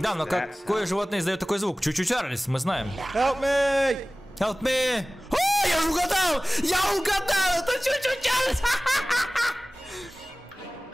Да, но какое животное издает такой звук? Чуть-чуть Чарльз, мы знаем. Help me! Help me! О, я же угадал! Я угадал! Это чуть-чуть Чарльз!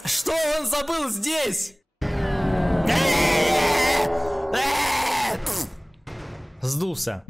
Что он забыл здесь? Сдулся.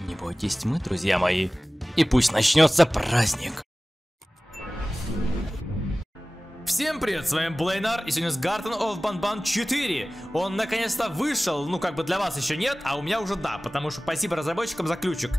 Не бойтесь тьмы, друзья мои. И пусть начнется праздник. Всем привет, с вами Блейнар, и сегодня с Garden of Banban 4 Он наконец-то вышел, ну как бы для вас еще нет, а у меня уже да Потому что спасибо разработчикам за ключик.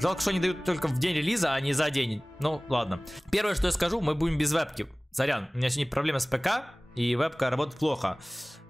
Жалко, что они дают только в день релиза, а не за день. Ну ладно. Первое, что я скажу, мы будем без вебки. Зарян, у меня сегодня проблемы с ПК, и вебка работает плохо.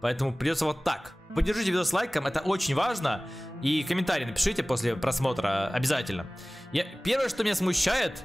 Поэтому придется вот так. Поддержите видео с лайком, это очень важно. И комментарий напишите после просмотра обязательно. Я, Первое, что меня смущает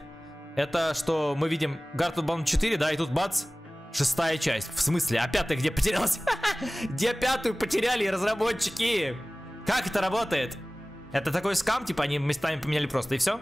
Это что мы видим Garden of Banban 4, да, и тут бац Шестая часть. В смысле? А пятая где потерялась? где пятую потеряли разработчики? Как это работает? Это такой скам, типа они местами поменяли просто и все?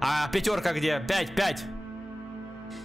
А пятерка где? 5, 5.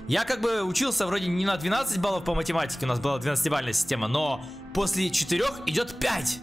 Я как бы учился вроде не на 12 баллов по математике, у нас была 12-бальная система, но после 4 идет 5,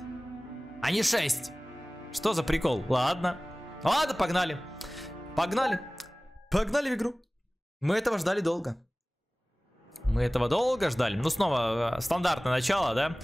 а не 6. Что за прикол? Ладно. Ладно, погнали. Погнали. Погнали в игру. Мы этого ждали долго. Мы этого долго ждали. Ну, снова, э, стандартное начало, да?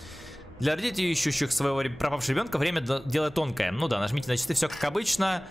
Для родителей, ищущих своего пропавшего ребенка, время дело тонкое. Ну да, нажмите на часы, все как обычно.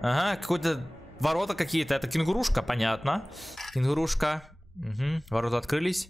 Ага, какой-то ворота какие-то. Это кенгурушка, понятно. Кенгурушка. Угу, ворота открылись.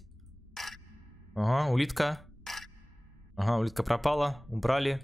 Ага, улитка. Ага, улитка пропала. Убрали.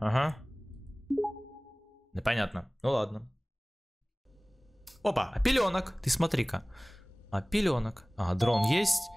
Ага. Да понятно. Ну ладно. Опа, пеленок. Ты смотри-ка. А, пеленок. А, дрон есть.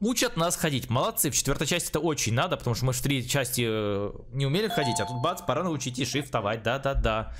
Учат нас ходить. Молодцы. В четвертой части это очень надо, потому что мы в три части э, не умели ходить, а тут бац, пора научить и шифтовать. Да-да-да.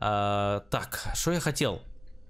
А, так, что я хотел?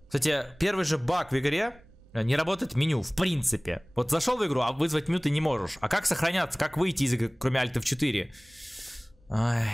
Кстати, первый же баг в игре э, не работает меню, в принципе. Вот зашел в игру, а вызвать меню ты не можешь. А как сохраняться? Как выйти из игры, кроме альтов 4? Ай,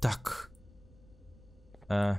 так. А,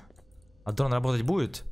а дрон работать будет?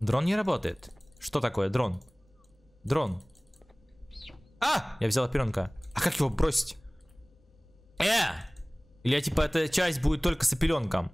Дрон не работает. Что такое дрон? Дрон. А! Я взял оперенка. А как его бросить? Э! Или типа эта часть будет только с опеленком?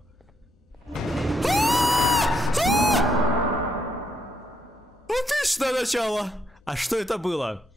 Отличное начало! А что это было?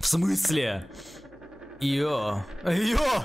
В смысле? Йо. Йо!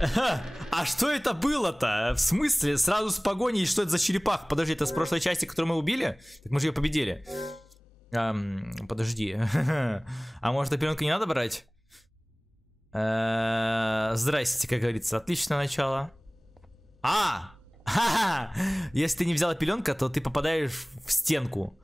А что это было-то? В смысле? Сразу с погоней, что это за черепах? Подожди, это с прошлой части, которую мы убили? Так мы же ее победили. Эм, подожди. А может, опеленку не надо брать? Э, здрасте, как говорится. Отличное начало. А! Если ты не взял пеленка, то ты попадаешь в стенку.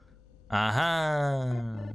Ага.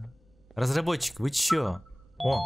Разработчик, вы чё? О,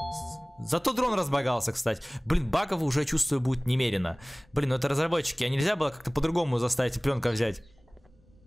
зато дрон разбагался, кстати. Блин, багов уже чувствую будет немерено. Блин, ну это разработчики, а нельзя было как-то по-другому заставить пленка взять?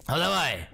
Ну давай.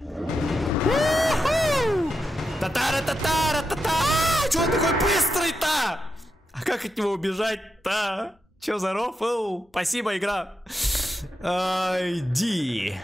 Татара, татара, татара. Чего он такой быстрый-то? А как от него убежать-то? Че за рофл? Спасибо, игра. Иди.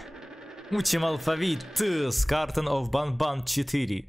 Учим алфавит с Carton of Banban 4.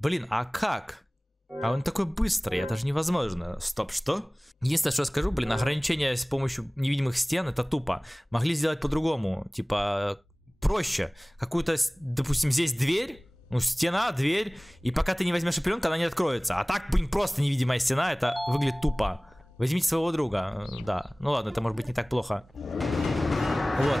Блин, а как? А он такой быстрый, это же невозможно. Стоп, что? Единственное, что я скажу, блин, ограничения с помощью невидимых стен, это тупо. Могли сделать по-другому, типа, проще. Какую-то, допустим, здесь дверь, ну, стена, дверь, и пока ты не возьмешь опеленку, она не откроется. А так, блин, просто невидимая стена, это выглядит тупо. Возьмите своего друга, да. Ну ладно, это может быть не так плохо. Вот,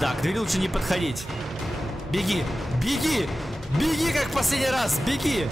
да, к двери лучше не подходить. Беги, беги, беги, как в последний раз, беги.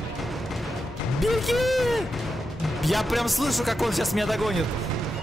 Беги! Я прям слышу, как он сейчас меня догонит.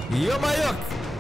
Ё-моё!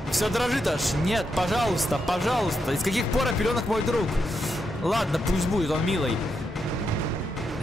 Все дрожит аж. Нет, пожалуйста, пожалуйста. Из каких пор пеленок мой друг? Ладно, пусть будет, он милый.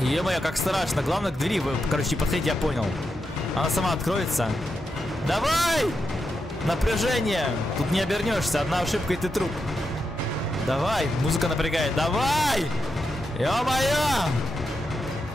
Ё-моё, как страшно. Главное, к двери, вы, короче, подходите, я понял. Она сама откроется. Давай! Напряжение! Тут не обернешься, одна ошибка и ты труп. Давай, музыка напрягает. Давай! Ё-моё!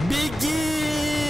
Беги!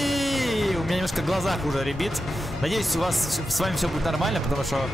меня немножко в глазах уже ребит. Надеюсь, у вас с вами все будет нормально, потому что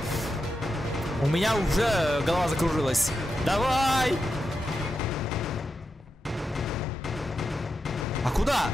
у меня уже голова закружилась. Давай! А куда?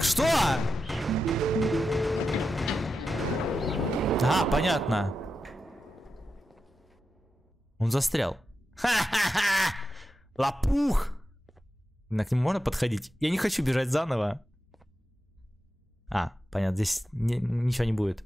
Что? А, понятно. Он застрял. Ха-ха-ха! Лопух! На к нему можно подходить? Я не хочу бежать заново. А, понятно, здесь не, ничего не будет.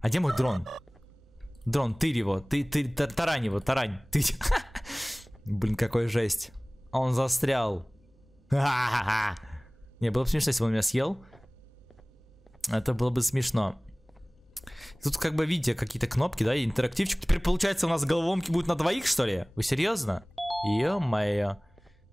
А где мой дрон? Дрон, тырь его, ты, ты, тарань его, тарань, ты. Блин, какой жесть. Он застрял. Не, было бы смешно, если бы он меня съел. Это было бы смешно. Тут как бы видите какие-то кнопки, да, интерактивчик. Теперь получается у нас головоломки будут на двоих, что ли? Вы серьезно? Ё-моё.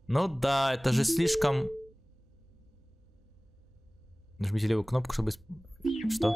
Ну да, это же слишком... Нажмите левую кнопку, чтобы... Что?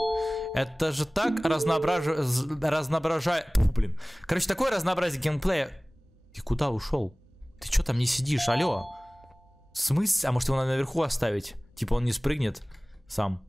Это же так разноображ... разноображает... Блин. Короче, такое разнообразие геймплея. Ты куда ушел? Ты что там не сидишь? Алло. Смысл? А может его надо наверху оставить? Типа он не спрыгнет сам.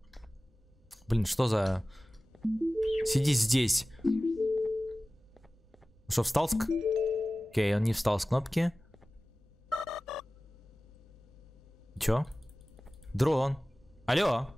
Блин, что за... Сиди здесь. Что, встал с... Окей, он не встал с кнопки. Чё? Дрон. Алло.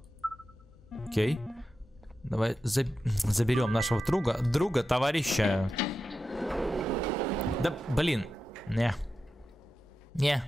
Окей. Давай за... заберем нашего друга. Друга, товарища. Да, блин. Не. Не.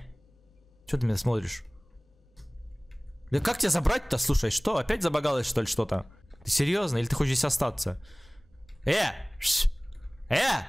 Что ты меня смотришь? Да как тебя забрать-то? Слушай, что? Опять забагалось, что ли, что-то? Ты серьезно? Или ты хочешь здесь остаться? Э! Ш! Э!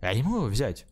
Я не могу его взять.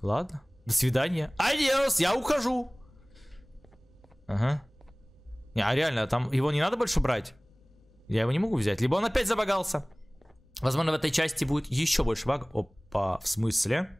Ладно. До свидания. Адиос, я ухожу. Ага. Не, а реально, там его не надо больше брать? Я его не могу взять. Либо он опять забагался. Возможно, в этой части будет еще больше баг. Опа, в смысле?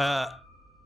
Э,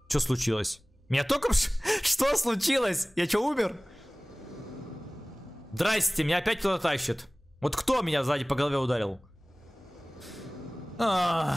что случилось? Меня только... Что случилось? Я что, умер? Здрасте, меня опять кто-то тащит. Вот кто меня сзади по голове ударил? Ах.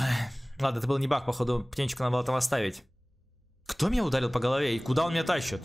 Ладно, это был не баг, походу. Птенчика надо было там оставить. Кто меня ударил по голове и куда он меня тащит?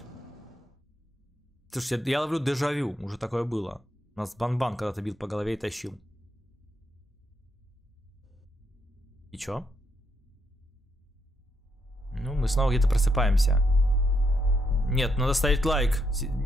Слушай, я, я ловлю дежавю. Уже такое было. У нас Банбан когда-то бил по голове и тащил. И чё? Ну, мы снова где-то просыпаемся. Нет, надо ставить лайк.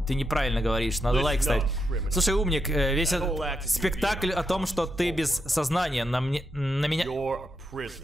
Ты неправильно говоришь, надо лайк ставить. Слушай, умник, э, весь этот спектакль о том, что ты без сознания на, мне, на меня...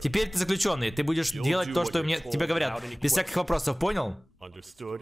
Теперь ты заключенный, ты будешь делать то, что мне тебе говорят. Без всяких вопросов, понял?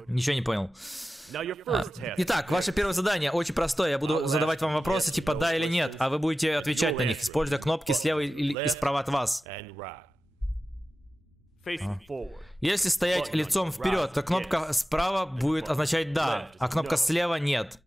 Ничего не понял. А, итак, ваше первое задание очень простое. Я буду задавать вам вопросы типа да или нет, а вы будете отвечать на них, используя кнопки слева или справа от вас. А. Если стоять лицом вперед, то кнопка справа будет означать «да», а кнопка слева «нет».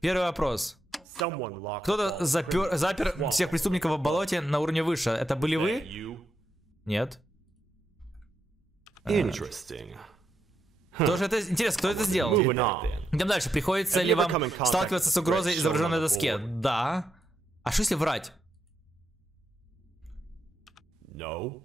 Первый вопрос. Кто-то запер, запер всех преступников в болоте на уровне выше. Это были вы? Нет. Interesting. Тоже это интересно, кто это сделал? Идем дальше. Приходится ли вам сталкиваться с угрозой, изображенной на доске? Да. А что если врать?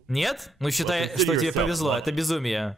Нет? Ну считай, что тебе повезло, это безумие.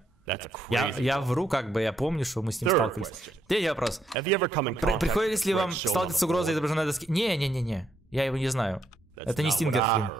Я, я вру, как бы, я помню, что мы с ним сталкивались. Третий вопрос. При, приходилось ли вам сталкиваться с угрозой, изображенной на доске? Не-не-не-не, я его не знаю. Это не Стингерфильм.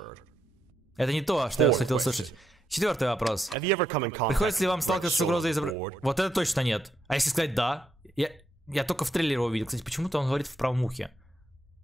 Это не то, что я хотел услышать. Четвертый вопрос. Приходится ли вам сталкиваться с угрозой изображения? Вот это точно нет. А если сказать да? Я, я только в трейлере увидел. Кстати, почему-то он говорит в правом ухе.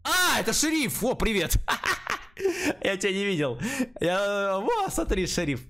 А, это шериф! О, привет! Я тебя не видел. Я... Во, смотри, шериф.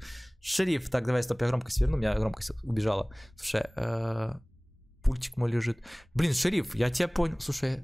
Шериф. Так, давай, стоп, я громкость верну. У меня громкость убежала. Слушай, э, пультик мой лежит. Блин, шериф, я тебя понял. Слушай,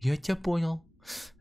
я тебя понял.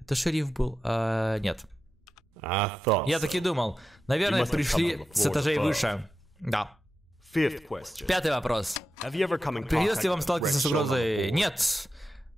Это шериф был. Э, нет. Я таки думал. Наверное, пришли с этажей выше. Да. Пятый вопрос. Придется ли вам сталкиваться с угрозой? Нет.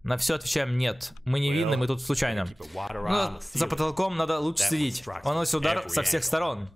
На все отвечаем нет. Мы не видны, мы тут случайно. Но за потолком надо лучше следить. Он носит удар со всех сторон.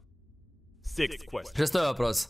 Шестой вопрос.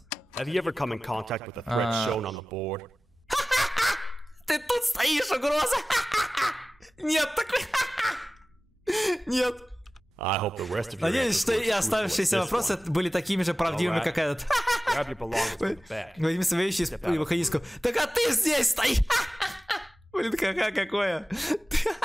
А... Ты тут стоишь, угроза! Нет, так... Нет. Надеюсь, что и оставшиеся вопросы были такими же правдивыми, как этот. Возьми свои вещи и выходи из Так а ты здесь стоишь! Блин, ха-ха, какое.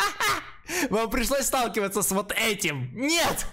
Вам пришлось сталкиваться с вот этим. Нет!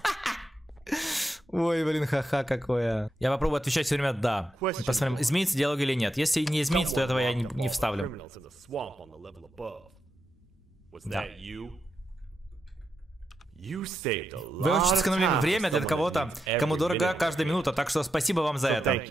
Ой, блин, ха-ха, какое. Я попробую отвечать все время «да». Посмотрим, изменится диалог или нет. Если не изменится, то этого я не, не вставлю. Да. Вы очень сэкономили время для кого-то, кому дорога каждая минута, так что спасибо вам за это.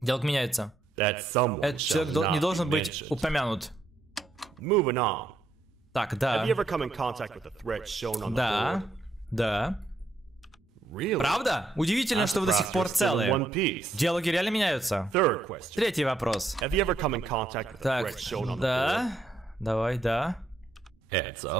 Диалог меняется. Этот человек не должен быть упомянут. Moving on. Так, Have you да. ever come in contact with the threat shown on the Да. Да. Really? Правда? Удивительно, что вы до сих пор piece. Диалоги реально меняются. Третий вопрос. Have you ever come in contact with the Так, threat shown on the да. Давай, да.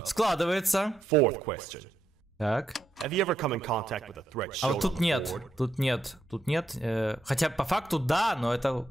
Складывается. Fourth question. Так. Have you ever come in contact with the threat А вот тут нет. Тут нет. Тут нет. э, хотя по факту да, но это...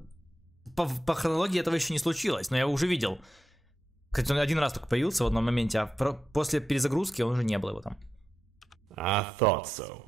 По, по хронологии этого еще не случилось, но я уже видел. Кстати, он один раз только появился в одном моменте, а после перезагрузки он уже не был его там. I thought so.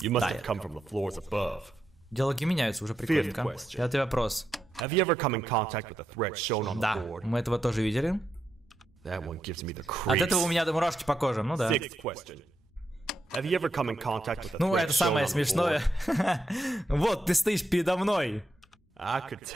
You must Да, have come from the floors above. Диалоги меняются уже прикольненько. Пятый вопрос. Have you ever come in contact with the threat shown on the Да, board? мы этого тоже видели. That one gives me the От creeps. этого у меня мурашки по коже, ну да. Have you ever come in contact with the Ну, это самое смешное. Вот, ты стоишь передо мной.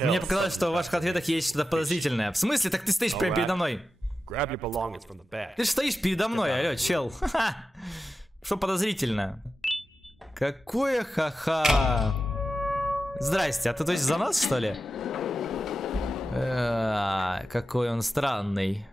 Мне показалось, что в ваших ответах есть что-то подозрительное. В смысле? Так ты стоишь прямо передо мной. Ты же стоишь передо мной, алло, чел. Что подозрительно? Какое ха-ха. Здрасте, а ты то есть за нас, что ли? Э, Какой он странный.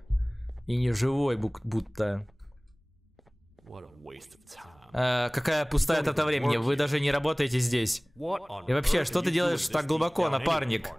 И не живой будто. What a waste of time. Э, Какая пустая трата времени, вы даже не работаете здесь. И вообще, что ты делаешь так глубоко, напарник?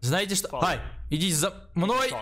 Знаете что? Ай, идите за мной.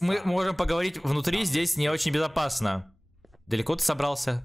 Мы можем поговорить внутри, здесь не очень безопасно. Далеко ты собрался?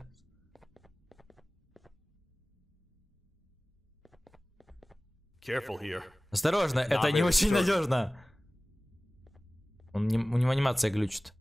Осторожно, это не очень надежно. У него анимация глючит.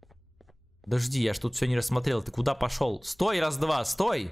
Подожди, я ж тут все не рассмотрел. Ты куда пошел? Стой, раз-два, стой!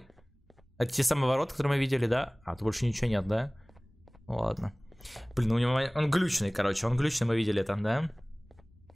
Это те самые ворота, которые мы видели, да? А, тут больше ничего нет, да? Ну ладно. Блин, у него он глючный, короче. Он глючный, мы видели там, да?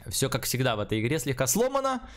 Все как всегда в этой игре слегка сломано.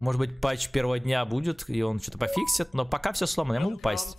Может быть, патч первого дня будет, и он что-то пофиксит, но пока все сломано. Я могу упасть.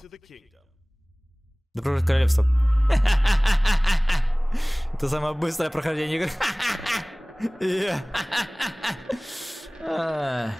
Пожаловать в королевство. Это самое быстрое прохождение игры.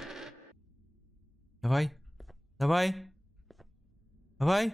Давай. Давай. Давай.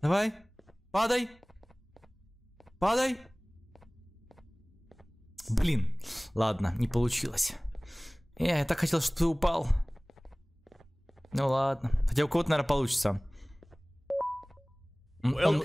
Давай. Падай. Падай. Блин. Ладно, не получилось. Э, Я так хотел, чтобы ты упал. Ну ладно. Хотя у кого-то, наверное, получится. Он, он-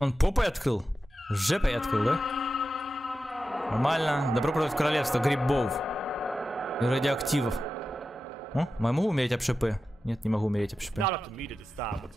он попой открыл? Жепой открыл, да? Нормально. Добро пожаловать в королевство грибов. Радиоактивов. О, могу умереть об шипы? Нет, не могу умереть об шипы.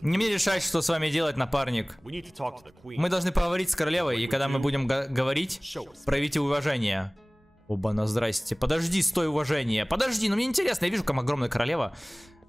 Не мне решать, что с вами делать, напарник. Мы должны поговорить с королевой, и когда мы будем го- говорить, проявите уважение. Оба-на, здрасте. Подожди, стой, уважение. Подожди, ну мне интересно, я вижу, как огромная королева.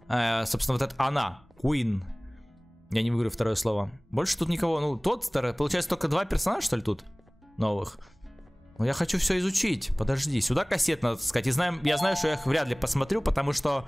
Э, собственно, вот это она, Queen. Я не выговорю второе слово. Больше тут никого, ну, тот старый, получается, только два персонажа, что ли, тут? Новых. Но я хочу все изучить. Подожди, сюда кассет надо сказать. И знаем, я знаю, что я их вряд ли посмотрю, потому что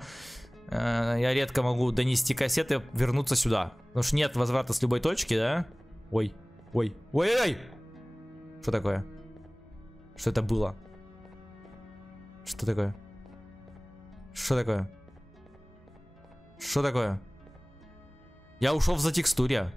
э, я редко могу донести кассеты, вернуться сюда. Потому что нет возврата с любой точки, да? Ой, ой, ой, ой! Что такое? Что это было? Что такое? Что такое? Что такое? Я ушел в затекстуре.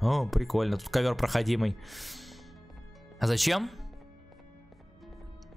О, прикольно. Тут ковер проходимый. А зачем?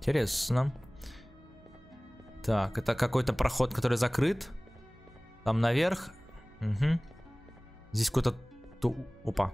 Интересно. Так, это какой-то проход, который закрыт. Там наверх. Угу. Здесь какой-то... ту- Опа.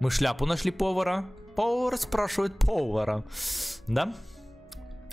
Мы шляпу нашли повара. Повар спрашивает повара. Да?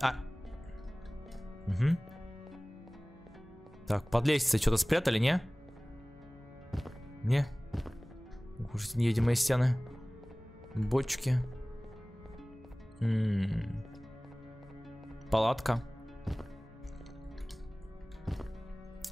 А. Угу. Так, под лестницей что-то спрятали, не? Не? Уж невидимые стены. Бочки. М. Палатка.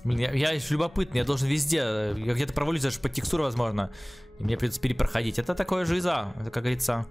Блин, я, я любопытный, я должен везде, я где-то провалюсь даже по текстуре, возможно. И мне придется перепроходить. Это такое жиза, это, как говорится...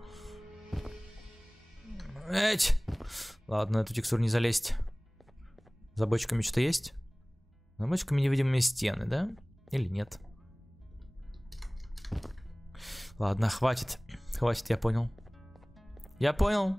Эть! Ладно, эту текстуру не залезть. За бочками что-то есть? За бочками невидимые стены, да? Или нет? Ладно, хватит. Хватит, я понял. Я понял.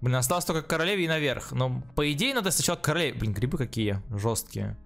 Блин, осталось только к королеве и наверх. Но по идее надо сначала к королеве. Блин, грибы какие жесткие.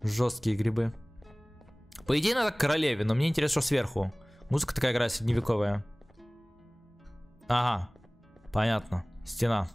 Жесткие грибы. По идее надо к королеве, но мне интересно, что сверху. Музыка такая играет средневековая. Ага. Понятно. Стена.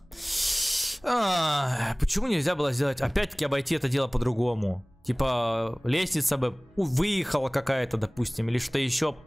А, почему нельзя было сделать, опять-таки обойти это дело по-другому? Типа лестница бы выехала какая-то, допустим, или что еще.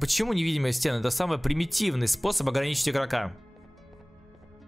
Почему невидимые стены? Это самый примитивный способ ограничить игрока.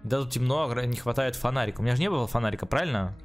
Да тут темно, не хватает фонарика. У меня же не было фонарика, правильно?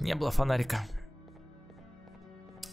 Не было фонарика.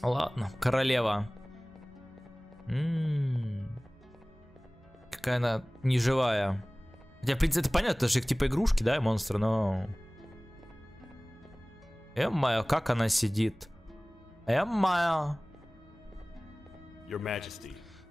Ладно, королева. М -м -м. Какая она неживая. Хотя, в принципе, это понятно, это же типа игрушки, да, монстры, но... Эммая, как она сидит? Эммая.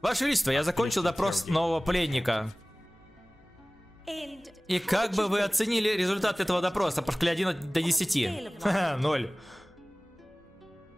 Ваше Величество, я закончил допрос нового пленника. И как бы вы оценили результат этого допроса по шкале 1 до 10? Ноль.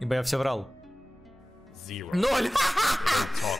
Ибо я все врал. Ноль!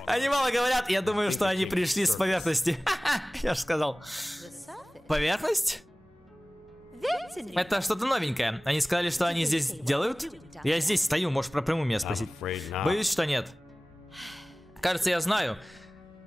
Они мало говорят, я думаю, что они пришли с поверхности. Я же сказал. Поверхность? Это что-то новенькое. Они сказали, что они здесь делают? Я здесь стою, можешь про прямую меня спросить. Боюсь, что нет. Кажется, я знаю.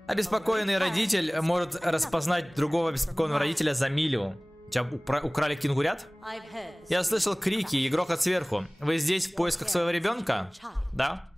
Обеспокоенный родитель может распознать другого обеспокоенного родителя за милю. Тебя укра украли кенгурят? Я слышал крики и грохот сверху. Вы здесь в поисках своего ребенка? Да?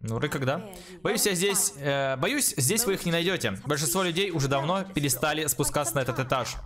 Ну, вроде когда. Боюсь, я здесь... Э, боюсь, здесь вы их не найдете. Большинство людей уже давно перестали спускаться на этот этаж.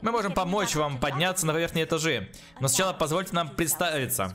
Мы можем помочь вам подняться на верхние этажи. Но сначала позвольте нам представиться.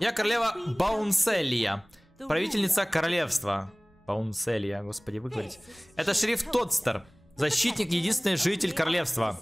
Я королева Баунселия, правительница королевства. Баунселия, господи, вы говорите. Это шериф Тодстер, защитник, единственный житель королевства.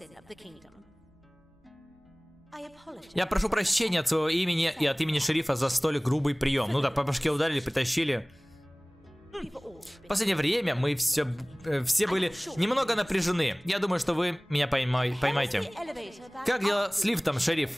Я прошу прощения от своего имени и от имени шерифа за столь грубый прием. Ну да, по башке ударили, притащили. В последнее время мы все, э, все были немного напряжены. Я думаю, что вы меня поймай, поймаете. Как дела с лифтом, шериф?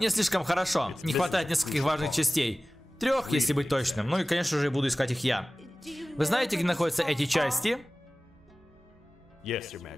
Не слишком хорошо. Не хватает нескольких важных частей. Трех, если быть точным. Ну и, конечно же, буду искать их я. Вы знаете, где находятся эти части?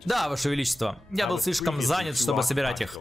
Да, Ваше Величество. Я был слишком занят, чтобы собирать их.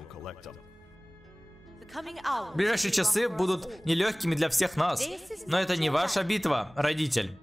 Ближайшие часы будут нелегкими для всех нас. Но это не ваша битва, родитель.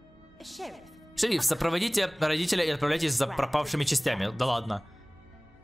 Шериф, сопроводите родителя и отправляйтесь за пропавшими частями. Да ладно.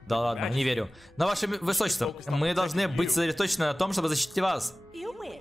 Да ладно, не верю. Но ваше высочество, мы должны быть сосредоточены на том, чтобы защитить вас.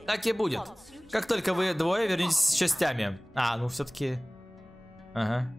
Так и будет. Как только вы двое вернетесь с частями. А, ну все-таки... Ага.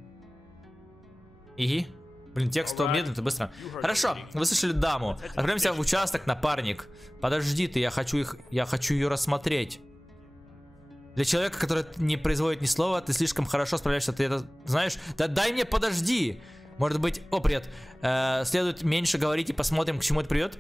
И? Блин, текст то медленно, то быстро. Хорошо, вы слышали даму. Отправимся в участок, напарник. Подожди ты, я хочу их, я хочу ее рассмотреть. Для человека, который не производит ни слова, ты слишком хорошо справляешься, ты это знаешь? Да дай мне подожди! Может быть, о, привет. Э, следует меньше говорить и посмотрим, к чему это приведет.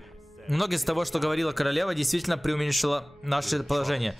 Многое из того, что говорила королева, действительно преуменьшило наше положение.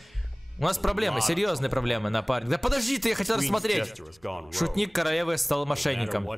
У нас проблемы, серьезные проблемы, напарник. Да подожди ты, я хотел рассмотреть. Шутник королевы стал мошенником.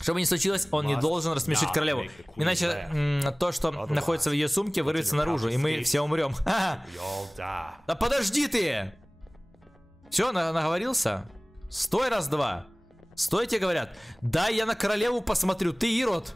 Что бы ни случилось, он не должен рассмешить королеву. Иначе то, что находится в ее сумке, вырвется наружу, и мы все умрем. Да подожди ты! Все, наговорился? Стой раз-два. Стойте, говорят. Дай я на королеву посмотрю, ты ирод.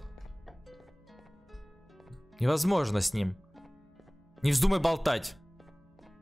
Невозможно с ним. Не вздумай болтать.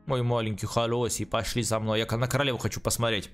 Мой маленький холосий, пошли за мной. Я на королеву хочу посмотреть.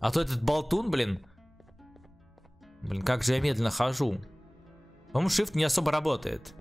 А то этот болтун, блин. Блин, как же я медленно хожу. По-моему, shift не особо работает.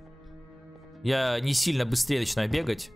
Я не сильно быстрее начинаю бегать.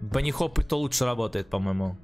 Банихоп то лучше работает, по-моему.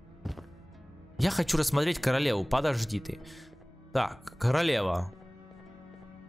Я хочу рассмотреть королеву. Подожди ты. Так, королева.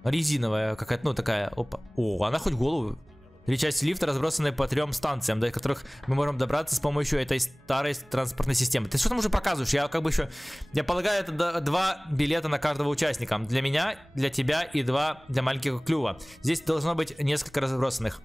Резиновая какая-то, ну такая. Опа. О, она хоть голову Три части лифта разбросаны по трем станциям, до которых мы можем добраться с помощью этой старой транспортной системы. Ты что там уже показываешь? Я как бы еще... Я полагаю, это два билета на каждого участника. Для меня, для тебя и два для маленького клюва. Здесь должно быть несколько разбросанных.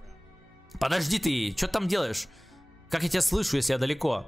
Подожди ты, что там делаешь? Как я тебя слышу, если я далеко?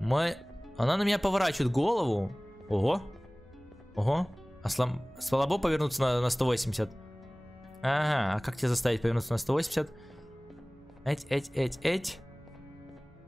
Мы... Она на меня поворачивает голову. Ого. Ого. А слам... слабо повернуться на, на 180. Ага, а как тебя заставить повернуться на 180? Эть, эть, эть, эть.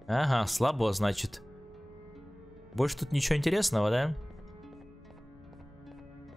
Ага, слабо, значит. Больше тут ничего интересного, да?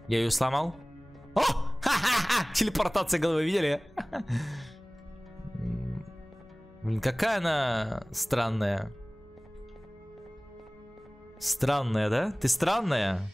Я ее сломал? О! Ха-ха-ха! Телепортация головы, видели? Блин, какая она странная. Странная, да? Ты странная?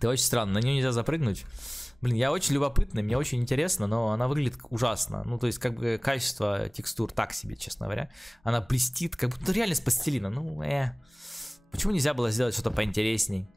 Ты очень странная, на нее нельзя запрыгнуть. Блин, я очень любопытный, мне очень интересно, но она выглядит ужасно. Ну, то есть, как бы, качество текстур так себе, честно говоря. Она блестит, как будто реально с пластилина. Ну, э. Почему нельзя было сделать что-то поинтересней?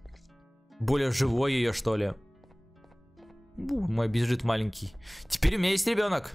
Более живой ее, что ли? Бу, мой бежит маленький. Теперь у меня есть ребенок.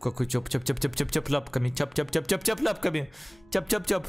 Какой чоп чоп чоп чоп чоп чоп ляпками, чоп чоп чоп чоп чоп ляпками, чоп чоп чоп.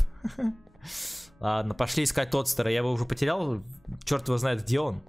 Ладно, пошли искать Тодстера. Я его уже потерял. Черт его знает, где он.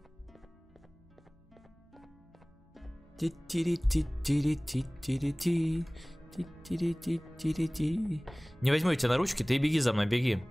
Не возьму тебя на ручки, ты беги за мной, беги.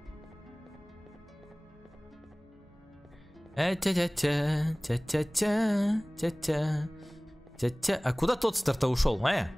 А куда тот старта ушел, э?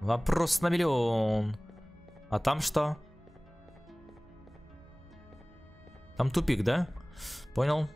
Вопрос на миллион. А там что? Там тупик, да? Понял.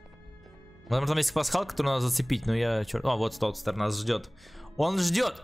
Возможно, там есть пасхал, который надо зацепить, но я... Черт... А, вот Столстер нас ждет. Он ждет!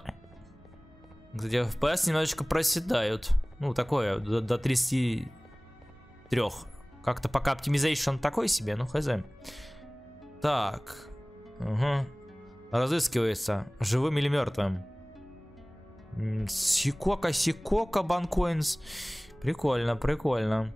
Где FPS немножечко проседают. Ну, такое, до, до 33. Как-то пока оптимизейшн такой себе, ну хз. Так. Угу. Разыскивается. Живым или мертвым. Сикока, Сикока, Банкоинс. Прикольно, прикольно.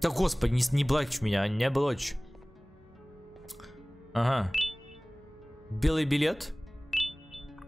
Да господи, не, не блочь меня, не блочь. Ага. Белый билет.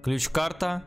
Ключ-карта.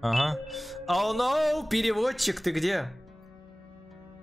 Ага. Oh no, переводчик, ты где?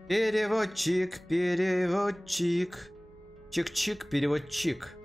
Переводчик, переводчик. Чик-чик, переводчик.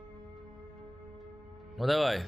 Ну давай.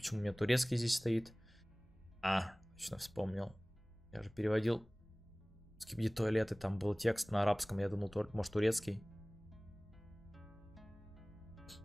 Почему у меня турецкий здесь стоит? А, точно вспомнил. Я же переводил скибди туалеты, там был текст на арабском, я думал, может турецкий.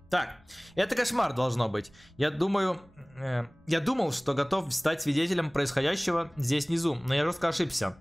Так, это кошмар должно быть. Я думаю, э, я думал, что готов стать свидетелем происходящего здесь внизу, но я жестко ошибся.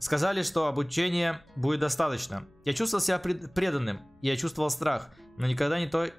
Сказали, что обучения будет достаточно. Я чувствовал себя пред, преданным, я чувствовал страх, но никогда не то,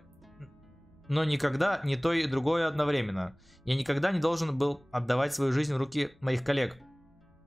но никогда не то и другое одновременно. Я никогда не должен был отдавать свою жизнь в руки моих коллег.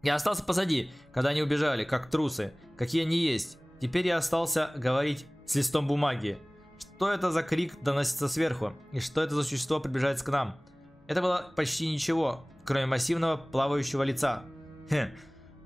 Я остался позади, когда они убежали, как трусы, какие они есть. Теперь я остался говорить с листом бумаги. Что это за крик доносится сверху? И что это за существо приближается к нам? Это было почти ничего, кроме массивного плавающего лица. Хе.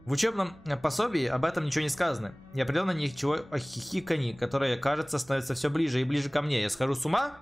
В учебном пособии об этом ничего не сказано. И определенно ничего о хихиканье, которое, кажется, становится все ближе и ближе ко мне. Я схожу с ума?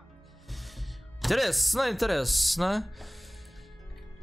Интересно, интересно.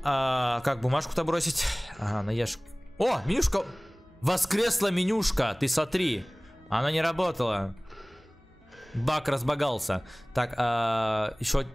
А, как бумажку-то бросить? Ага, на яшку. О, менюшка! Воскресла менюшка, ты смотри. Она не работала. Бак разбагался. Так, а, еще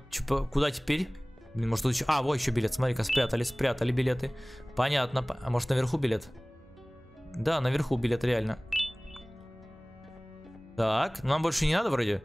куда теперь? Может тут еще... А, вот еще билет. Смотри-ка, спрятали, спрятали билеты. Понятно. А может наверху билет? Да, наверху билет реально. Так, нам больше не надо вроде.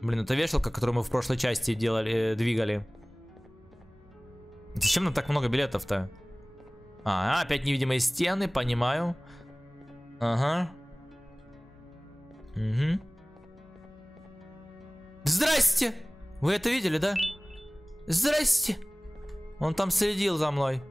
Блин, это вешалка, которую мы в прошлой части делали, э, двигали. Зачем нам так много билетов-то? А, опять невидимые стены, понимаю. Ага. Угу. Здрасте! Вы это видели, да? Здрасте! Он там следил за мной.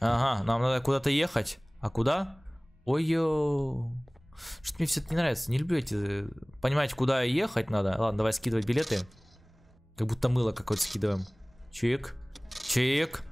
Ага, нам надо куда-то ехать. А куда? Ой-ё. Что-то мне все это не нравится. Не люблю эти... Понимаете, куда ехать надо? Ладно, давай скидывать билеты. Как будто мыло какое-то скидываем. Чик. Чик.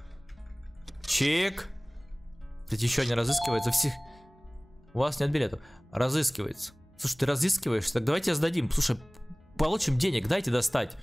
Чик. Кстати, еще не разыскивается. Все... У вас нет билетов. Разыскивается. Слушай, ты разыскиваешь? Так давайте сдадим. Слушай, получим денег, дайте достать.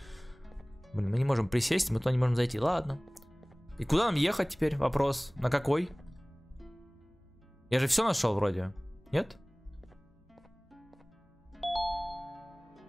Блин, мы не можем присесть, мы туда не можем зайти. Ладно. И куда нам ехать теперь? Вопрос. На какой? Я же все нашел вроде. Нет?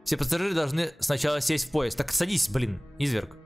Все пассажиры должны сначала сесть в поезд. Так садись, блин, изверг.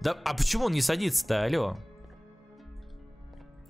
Да, а почему он не садится-то, алло?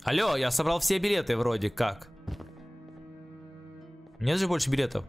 Алло, я собрал все билеты вроде как. Нет же больше билетов.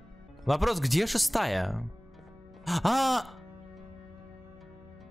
Вопрос, где шестая? А!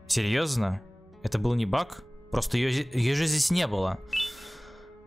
Серьезно? Это был не баг? Просто ее, ее же здесь не было.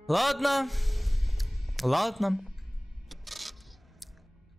Ладно. Ладно.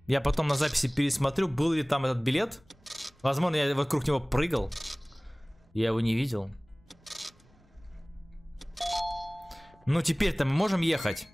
Я потом на записи пересмотрю, был ли там этот билет. Возможно, я вокруг него прыгал. Я его не видел. Ну, теперь-то мы можем ехать.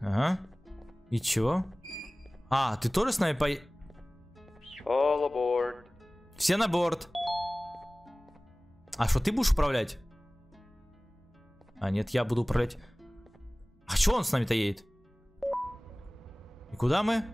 Ага. И чего? А, ты тоже с нами по... All aboard. Все на борт. А что, ты будешь управлять? А, нет, я буду управлять. А чего он с нами-то едет? И куда мы?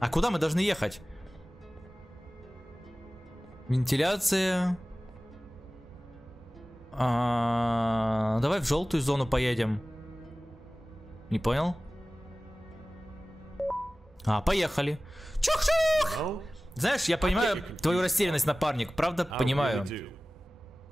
А куда мы должны ехать? Вентиляция. А, давай в желтую зону поедем. Не понял? А, поехали. Чух-чух! Знаешь, я понимаю твою растерянность, напарник. Правда, понимаю. really do. What's a massive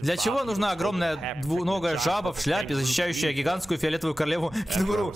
Для чего нужна огромная двуногая жаба в шляпе, защищающая гигантскую фиолетовую королеву кенгуру?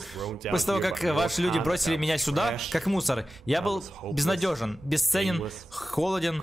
После того, как ваши люди бросили меня сюда, как мусор, я был безнадежен, бесценен, холоден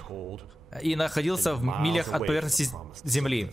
и находился в милях от поверхности Земли.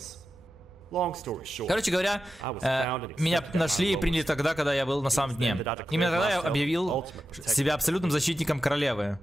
Короче говоря, э, меня нашли и приняли тогда, когда я был на самом дне. Именно тогда я объявил себя абсолютным защитником королевы.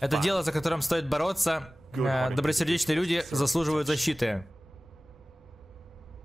Это дело, за которым стоит бороться. Э, Добросердечные люди заслуживают защиты.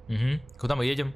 Угу. Куда мы едем?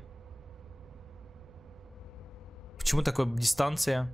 Почему такая дистанция?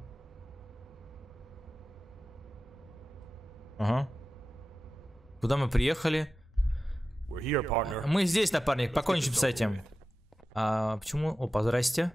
Ага. Куда мы приехали? Here. Мы здесь, напарник, покончим с этим. А почему? Опа, здрасте.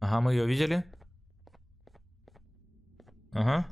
Ага, мы ее видели. Ага.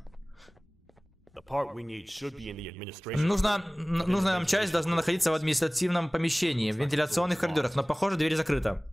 Нужна, нужная нам часть должна находиться в административном помещении, в вентиляционных коридорах, но похоже дверь закрыта.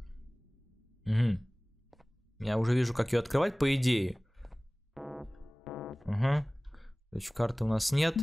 Угу. Я уже вижу, как ее открывать, по идее. Угу. Ключ карты у нас нет.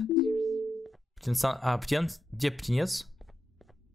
Птенца... А, птен... Где птенец?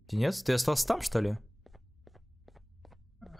Птенец? Ты остался там, что ли?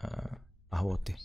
А, а, вот ты.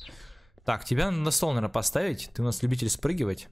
Так, тебя на стол, наверное, поставить. Ты у нас любитель спрыгивать.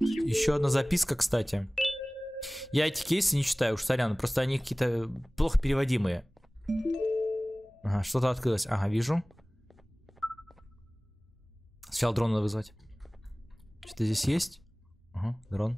Еще одна записка, кстати. Я эти кейсы не читаю, уж сорян, просто они какие-то плохо переводимые. Ага, что-то открылось. Ага, вижу. Сначала дрон надо вызвать. Что-то здесь есть? Ага, дрон.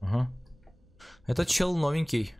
Ага. Этот чел новенький.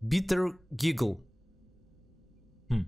Bitter Giggle. Хм.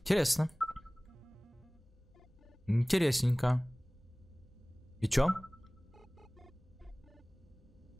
Интересно. Интересненько. И чё?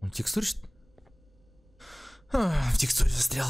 Он текстурит? что- Ах, В текстуре застрял.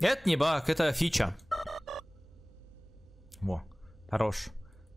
Это не баг, это фича. Во, хорош.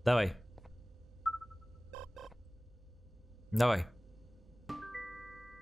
Давай. Давай.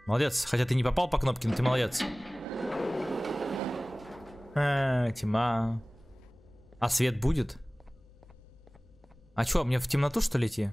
Молодец. Хотя ты не попал по кнопке, но ты молодец. А, тьма. А свет будет? А чё, мне в темноту что ли идти?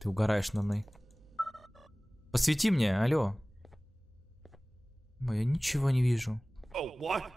Ты угораешь на мной. Посвети мне, алло. Ой, я ничего не вижу.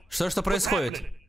Что что происходит? Happening? You stay in there and don't move.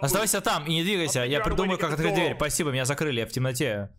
Оставайся там и не двигайся. Я придумаю, как открыть дверь. Спасибо, меня закрыли, я в темноте.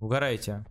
Угораете.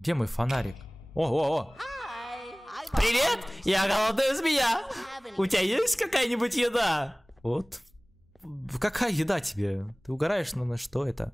Где мой фонарик? О, о, о. Привет, я голодная змея. У тебя есть какая-нибудь еда? Вот. Какая еда тебе? Ты угораешь на на что это?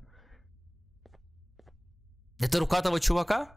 Это рука того чувака?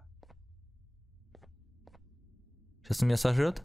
Сейчас он меня сожрет.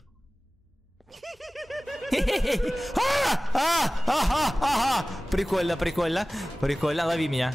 Прикольно, прикольно. Прикольно, лови меня.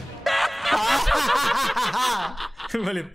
Блин.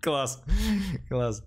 Класс. Класс.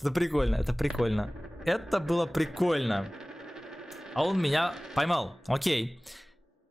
Это прикольно, это прикольно. Это было прикольно. А он меня поймал. Окей.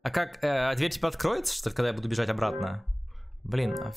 А как, э, а дверь типа откроется, что ли, когда я буду бежать обратно? Блин, а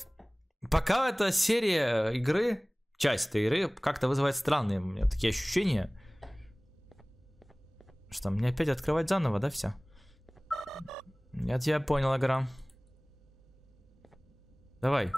пока эта серия игры, часть этой игры, как-то вызывает странные у меня такие ощущения. Что, мне опять открывать заново, да, все? Я тебя понял, игра. Давай.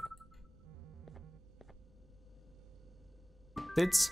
Тыц.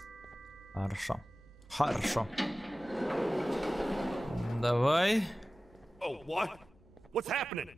Хорошо. Хорошо. давай. Oh, what? What's happening?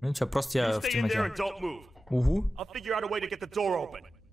Ну ничего, просто я в темноте. Угу.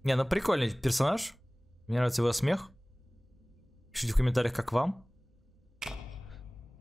Не, ну прикольный персонаж. Мне нравится его смех. Пишите в комментариях, как вам.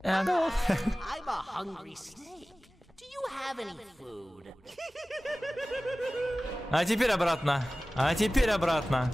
Да. I'm a hungry snake. Do you have any food? А теперь обратно. А теперь обратно.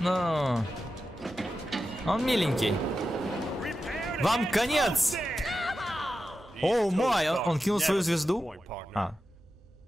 Ну. Он миленький. Вам конец! О май, он, он кинул свою звезду. А.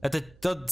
Это тот...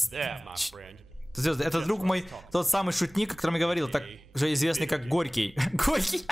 Звезды, это друг мой, тот самый шутник, о котором я говорил, так же известный как Горький. Горький!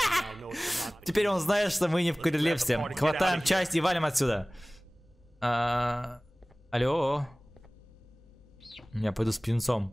Теперь он знает, что мы не в королевстве. Хватаем часть и валим отсюда. А, Алло. Я пойду с птенцом.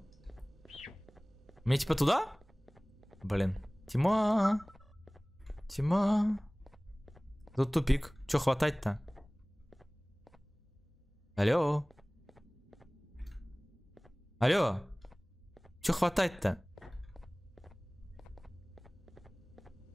Мне типа туда? Блин. Тьма. Тьма. Тут тупик. Че хватать-то? Алло. Алло. Че хватать-то?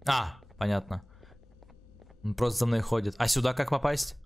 А, понятно. Он просто за мной ходит. А сюда как попасть?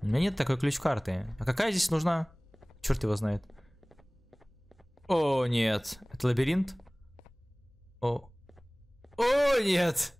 У меня нет такой ключ-карты. А какая здесь нужна? Черт его знает. О, нет. Это лабиринт? О. О, нет.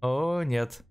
О, нет.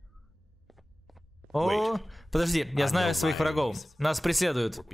О, подожди, я знаю своих врагов. Нас преследуют.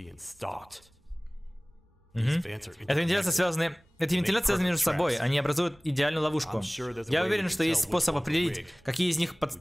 Are Это вентиляция связаны... Эти вентиляции связаны между собой. Они образуют идеальную ловушку. Я уверен, что есть способ определить, какие из них под-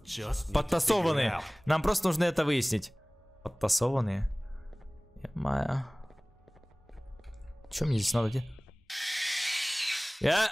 подтасованы. Нам просто нужно это выяснить. Подтасованные. Моя. Что мне здесь надо делать? Я...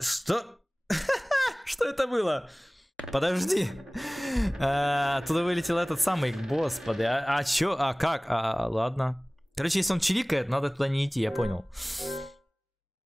Что? Что это было? Подожди. А, Оттуда вылетел этот самый, господи. А, а чё? А как? А, ладно. Короче, если он чирикает, надо туда не идти, я понял.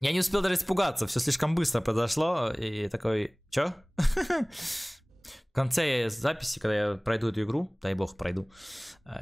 Я не успел даже испугаться, все слишком быстро произошло. И такой, чё? В конце записи, когда я пройду эту игру, дай бог пройду,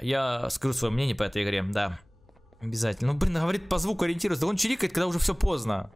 я скажу свое мнение по этой игре, да. Обязательно. Ну, блин, говорит, по звуку ориентируется. Да он чирикает, когда уже все поздно.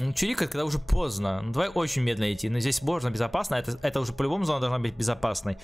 Он чирикает, когда уже поздно. Ну, давай очень медленно идти. Но здесь можно безопасно. Это, это уже по-любому зона должна быть безопасной.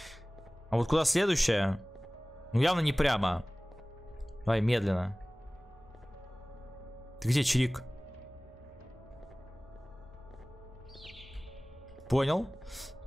А вот куда следующая? Ну, явно не прямо. Давай, медленно. Ты где, чирик? Понял.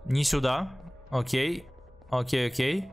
Не сюда. Окей. Окей, окей.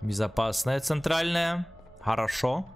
Безопасная центральная. Хорошо.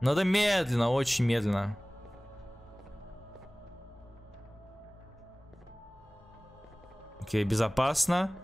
Надо медленно, очень медленно. Окей, безопасно.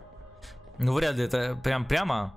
Ну, вряд ли это прям прямо.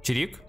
Чирик?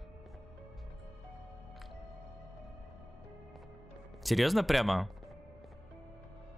Серьезно прямо?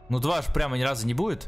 Ну два ж прямо ни разу не будет.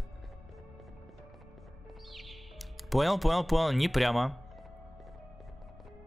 Понял, понял, понял. Не прямо.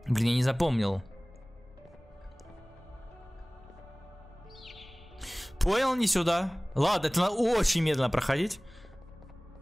Блин, я не запомнил. Понял, не сюда. Ладно, это надо очень медленно проходить.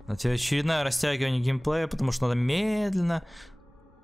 На тебе очередное растягивание геймплея, потому что надо медленно.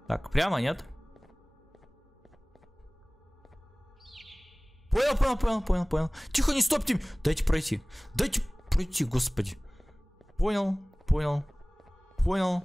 Так, прямо, нет? Понял, понял, понял, понял, понял. Тихо, не стопьте. Дайте пройти. Дайте пройти, господи. Понял, понял, понял.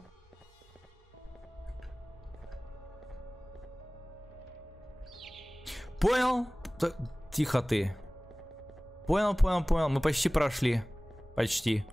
Понял? Тихо ты. Понял, понял, понял. Мы почти прошли. Почти.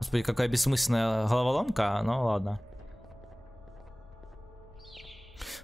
Господи, какая бессмысленная головоломка. Ну ладно.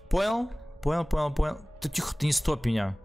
Понял? Понял, понял, понял. Ты тихо, ты не стоп меня.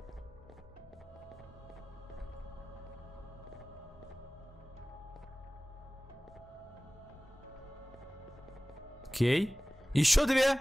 Окей. Еще две.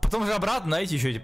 Потом же обратно, знаете, еще.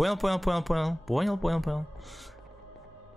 Понял, понял, понял, понял. Понял, понял, понял.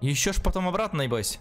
Еще ж потом обратно, небось.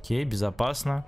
Окей, безопасно.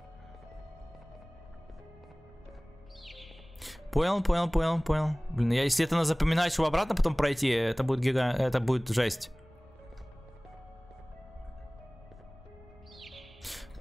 Понял, понял, понял, понял. Блин, я, если это надо запоминать, чтобы обратно потом пройти, это будет гига... Это будет жесть.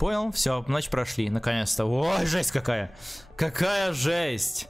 Понял? Все, ночь прошли, наконец-то. Ой, жесть какая! Какая жесть!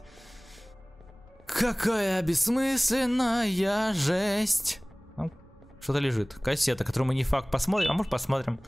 Какая бессмысленная жесть! Там Что-то лежит. Кассета, которую мы не факт посмотрим. А может посмотрим.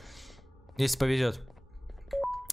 Если повезет.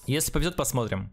Если повезет, посмотрим.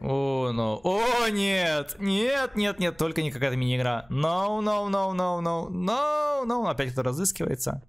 О, ну. О, нет! Нет, нет, нет, только не какая-то мини-игра. No, no, no, no, no, no, no. Опять кто разыскивается.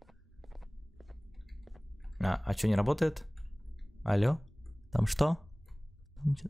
А, а что не работает? Алло? Там что?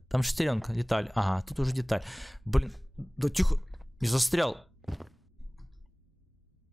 Там шестеренка, деталь. Ага, тут уже деталь. Блин, да тихо. Не застрял.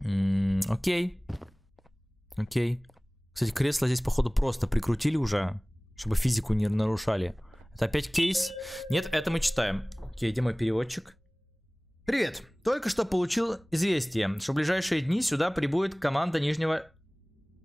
М, окей. Окей. Кстати, кресло здесь, походу, просто прикрутили уже, чтобы физику не нарушали. Это опять кейс? Нет, это мы читаем. Окей, где мой переводчик? Привет. Только что получил известие, что в ближайшие дни сюда прибудет команда Нижнего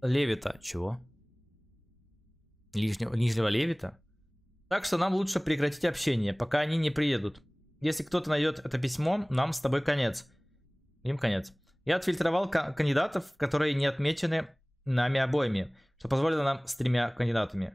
Левита. Чего? Нижнего, Нижнего Левита? Так что нам лучше прекратить общение, пока они не приедут. Если кто-то найдет это письмо, нам с тобой конец. Им конец. Я отфильтровал ка- кандидатов, которые не отмечены нами обоими, что позволило нам с тремя кандидатами.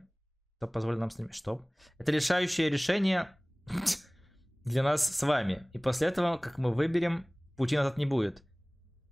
Что позволило нам с тремя... Что? Это решающее решение для нас с вами. И после этого, как мы выберем, пути назад не будет.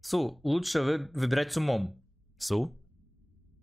Су, лучше вы выбирать с умом. Су?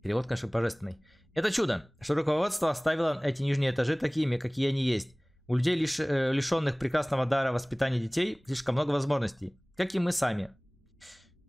Перевод, конечно, божественный. Это чудо, что руководство оставило эти нижние этажи такими, какие они есть. У людей, лиш, э, лишенных прекрасного дара воспитания детей, слишком много возможностей. Как и мы сами.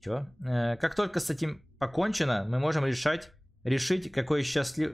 Чё? Э, как только с этим покончено, мы можем решать, решить, какое, счастлив,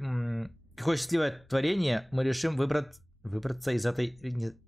какое счастливое творение мы решим выбрать, выбраться из этой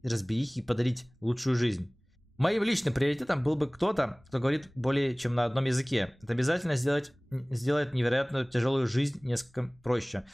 разберихи и подарить лучшую жизнь. Моим личным приоритетом был бы кто-то, кто говорит более чем на одном языке. Это обязательно сделать, сделает невероятную тяжелую жизнь несколько проще.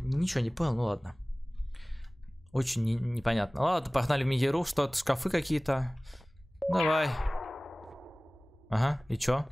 Ничего не понял, ну ладно. Очень не- непонятно. Ладно, погнали в Мигеру, что-то, шкафы какие-то. Давай. Ага, и чё?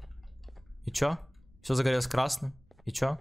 И чё? Все загорелось красным. И чё?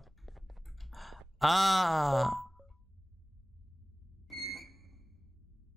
А,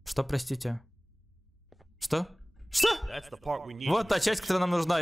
Что, простите? Что? Что? Вот та часть, которая нам нужна.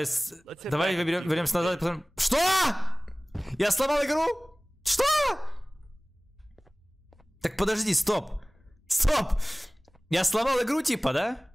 Давай вернемся назад. и потом- Что? Я сломал игру? Что? Так подожди, стоп. Стоп. Я сломал игру типа, да?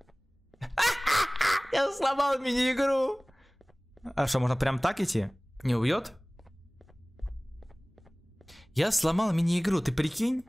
Я сломал мини-игру. А что, можно прям так идти? Не убьет? Я сломал мини-игру, ты прикинь?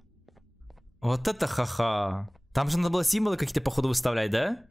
Вот это ха-ха. Там же надо было символы какие-то, походу, выставлять, да?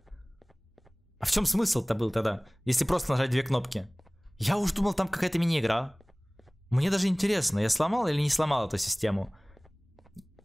А в чем смысл-то был тогда, если просто нажать две кнопки? Я уж думал, там какая-то мини-игра. Мне даже интересно, я сломал или не сломал эту систему?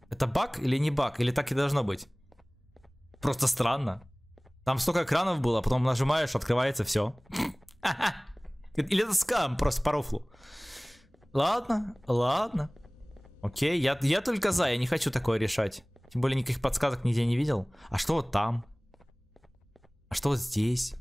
Это баг или не баг? Или так и должно быть? Просто странно. Там столько экранов было, а потом нажимаешь, открывается все. Или это скам, просто по рофлу. Ладно, ладно. Окей, я, я только за, я не хочу такое решать. Тем более никаких подсказок нигде не видел. А что вот там? А что вот здесь?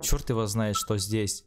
Черт его знает, что здесь.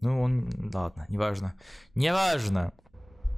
Ну, он... Ладно, неважно. Неважно.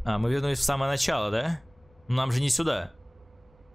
А, мы вернулись в самое начало, да? Ну, Нам же не сюда.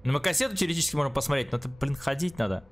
Ну, мы кассету теоретически можем посмотреть, но это, блин, ходить надо.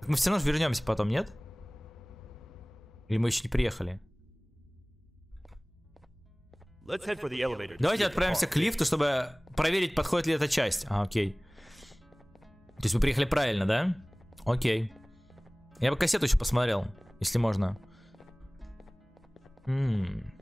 Так Мы все равно же вернемся потом, нет? Или мы еще не приехали? Давайте отправимся к лифту, чтобы проверить, подходит ли эта часть. А, окей. То есть мы приехали правильно, да? Окей. Я бы кассету еще посмотрел, если можно. М.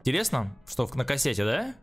Интересно, что на кассете, да?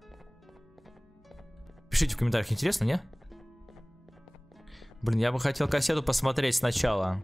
Пишите в комментариях, интересно, не? Блин, я бы хотел кассету посмотреть сначала.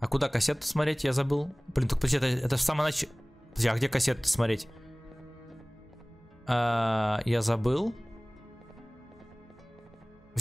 А куда кассету смотреть, я забыл. Блин, только подожди, это, это в самом начале... Подожди, а где кассету смотреть? А, я забыл.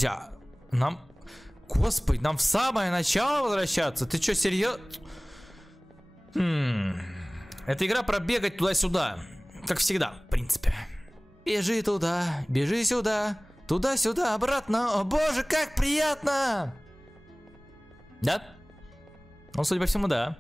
А нам... Господи, нам в самое начало возвращаться? Ты что, серьезно? Хм... Эта игра про бегать туда-сюда. Как всегда, в принципе. Бежи туда, бежи сюда, туда-сюда, обратно. О боже, как приятно! Да? Ну, судя по всему, да.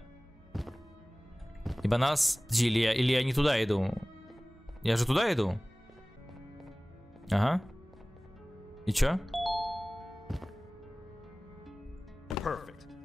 Ибо нас... Или я, или я не туда иду? Я же туда иду? Ага. И чё?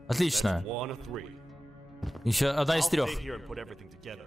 Отлично. Еще одна из трех.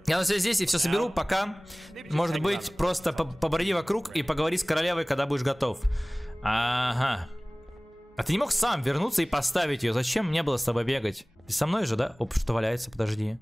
Я на все здесь и все соберу, пока, может быть, просто по- поброди вокруг и поговори с королевой, когда будешь готов. Ага. А ты не мог сам вернуться и поставить ее? Зачем мне было с тобой бегать? Ты со мной же, да? Оп, что валяется, подожди.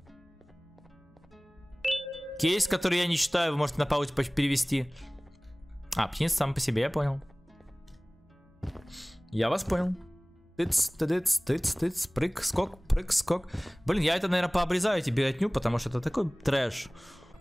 Кейс, который я не читаю, вы можете на паузе по- перевести. А, птиц сам по себе, я понял. Я вас понял. Тыц, тыц, тыц, тыц, прыг, скок, прыг, скок. Блин, я это, наверное, пообрезаю тебе отню, потому что это такой трэш.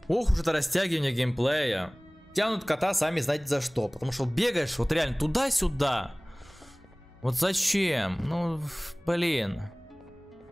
Ох уж это растягивание геймплея. Тянут кота сами знаете за что. Потому что бегаешь вот реально туда-сюда. Вот зачем? Ну, блин.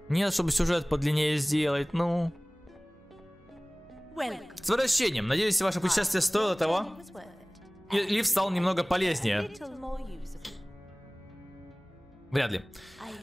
Нет, чтобы сюжет подлиннее сделать, ну. С возвращением. Надеюсь, ваше путешествие стоило того. И лифт стал немного полезнее. Вряд ли.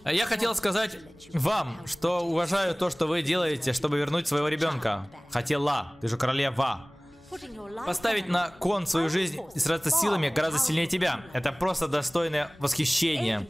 А Я хотел сказать вам, что уважаю то, что вы делаете, чтобы вернуть своего ребенка. Хотела. Ты же королева. Поставить на кон свою жизнь и сражаться силами гораздо сильнее тебя. Это просто достойное восхищение.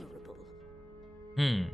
Хм.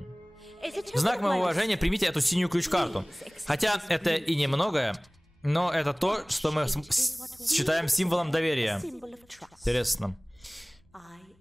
В знак моего уважения примите эту синюю ключ-карту. Хотя это и немногое, но это то, что мы считаем символом доверия. Интересно.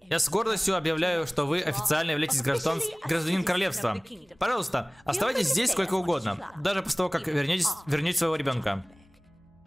Я с гордостью объявляю, что вы официально являетесь граждан... гражданин королевства. Пожалуйста, оставайтесь здесь сколько угодно, даже после того, как вернетесь, вернете своего ребенка.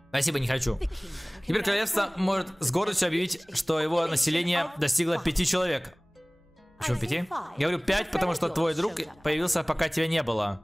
Спасибо, не хочу. Теперь королевство может с гордостью объявить, что его население достигло пяти человек. Почему пяти? Я говорю пять, потому что твой друг появился, пока тебя не было.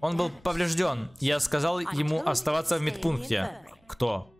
Он был поврежден. Я сказал ему оставаться в медпункте. Кто?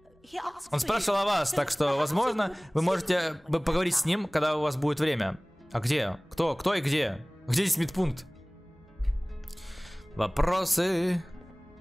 Он спрашивал о вас, так что, возможно, вы можете бы поговорить с ним, когда у вас будет время. А где? Кто? Кто и где? Где здесь медпункт? Вопросы.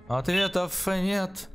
Ответов нет.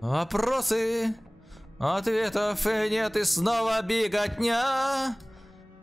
Вопросы. Ответов нет. И снова беготня.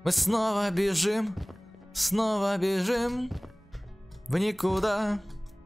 Мы снова бежим. Снова бежим. В никуда.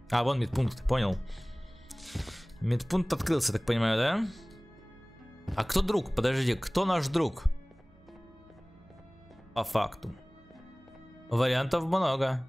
А, вон медпункт, понял. Медпункт открылся, так понимаю, да? А кто друг? Подожди, кто наш друг? По факту. Вариантов много.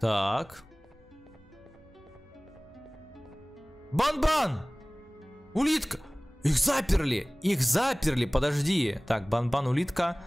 Так. Бан-бан! Улитка! Их заперли! Их заперли! Подожди. Так, бан-бан, улитка.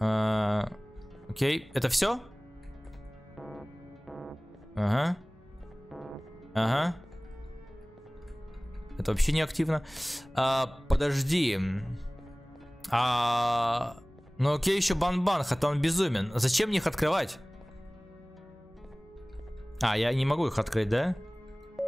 А, Окей, это все? Ага. Ага. Это вообще не активно. А, подожди. А, ну окей, еще бан-бан, хотя он безумен. Зачем мне их открывать? А, я не могу их открыть, да?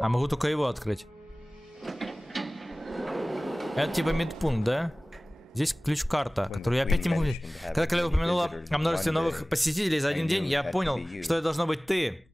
А могу только его открыть. Это типа медпункт, да? Здесь ключ-карта, которую я опять не могу. Когда Калева упомянула о множестве новых посетителей за один день, я понял, что это должно быть ты.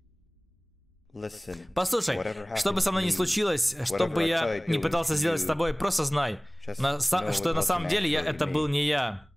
Послушай, что бы со мной ни случилось, что бы я не пытался сделать с тобой, просто знай, на что на самом деле я это был не я.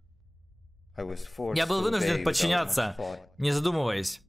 Я был вынужден подчиняться, не задумываясь.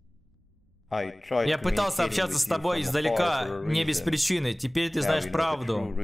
Я пытался общаться с тобой издалека, не без причины. Теперь ты знаешь правду.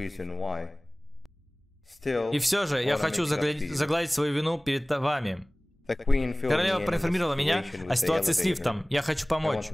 И все же, я хочу загладить, загладить свою вину перед вами. Королева проинформировала меня о ситуации с лифтом. Я хочу помочь.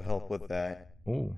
У.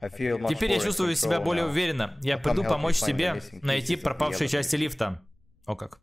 Теперь я чувствую себя более уверенно. Я приду помочь тебе найти пропавшие части лифта. О как.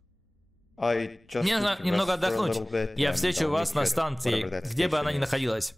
Мне нужно немного отдохнуть. Я встречу вас на станции, где бы она ни находилась.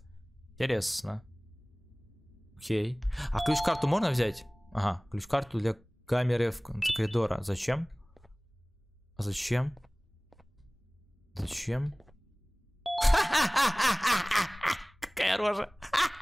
Интересно. Окей. А ключ-карту можно взять? Ага, ключ-карту для камеры в конце коридора. Зачем? А зачем? Зачем? Какая рожа.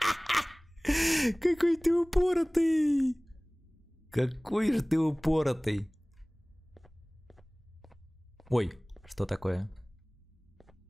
Какой ты упоротый. Какой же ты упоротый. Ой, что такое?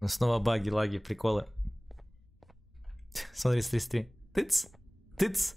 Ну снова баги, лаги, приколы. Смотри, смотри, смотри. Тыц, тыц,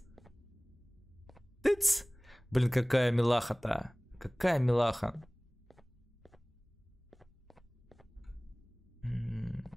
тыц. Блин, какая милаха-то. Какая милаха.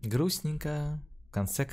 Грустненько. В конце...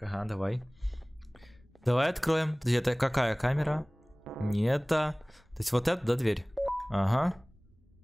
Ага, давай. Давай откроем. Подожди, это какая камера? Не это. То есть вот это, да, дверь? Ага.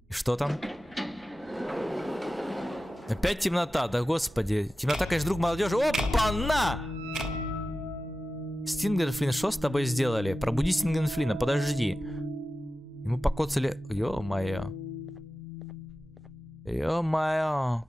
И что там? Опять темнота, да господи. Темнота, конечно, друг молодежи. Опа-на! Стингер Флинн, что с тобой сделали? Пробуди Стингер Флинна, подожди. Ему покоцали... Ё-моё. Ё-моё.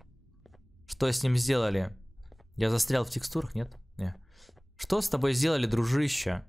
Что с ним сделали? Я застрял в текстурах, нет? Что с тобой сделали, дружище?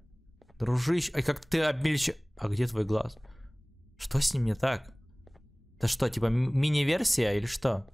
Дружище... Ай, как ты обмельча... А где твой глаз? Что с ним не так? Это что, типа мини-версия или что?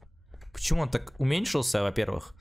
Почему он так уменьшился, во-первых?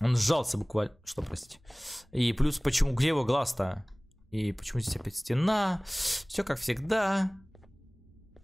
Он сжался буквально. Что, простите? И плюс, почему, где его глаз-то? И почему здесь опять стена? Все как всегда.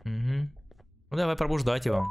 Мгм. Ну давай пробуждать его.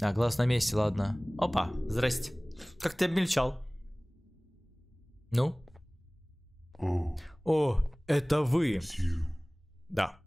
А, глаз на месте, ладно. Опа, здрасте. Как ты обмельчал? Ну? О, это вы. Да.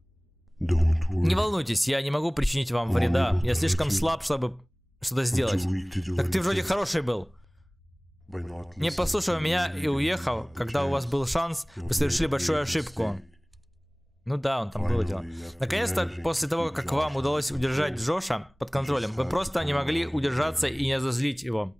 Не волнуйтесь, я не могу причинить вам вреда. Я слишком слаб, чтобы что-то сделать. Так ты вроде хороший был. Не послушал меня и уехал, когда у вас был шанс, вы совершили большую ошибку. Ну да, он там было дело. Наконец-то, после того, как вам удалось удержать Джоша под контролем, вы просто не могли удержаться и не разозлить его.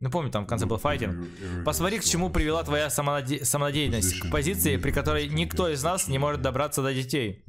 Ну помню, там в конце был файтинг. Посмотри, к чему привела твоя самонаде- самонадеянность. К позиции, при которой никто из нас не может добраться до детей.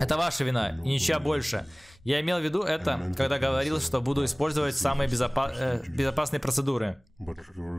Это ваша вина, и ничья больше. Я имел в виду это, когда говорил, что буду использовать самые безопа- э, безопасные процедуры.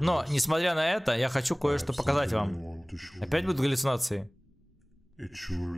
Но, несмотря на это, я хочу кое-что показать вам. Опять будут галлюцинации?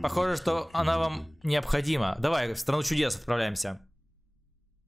Похоже, что она вам необходима. Давай, в страну чудес отправляемся.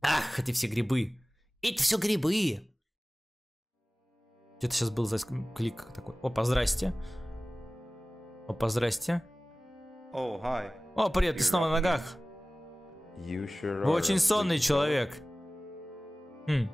Ах, эти все грибы. Эти все грибы. Где-то сейчас был за клик такой. Опа, здрасте. Опа, здрасте. Oh, hi. О, привет, ты снова на ногах. Sure Вы очень сонный человек. Хм,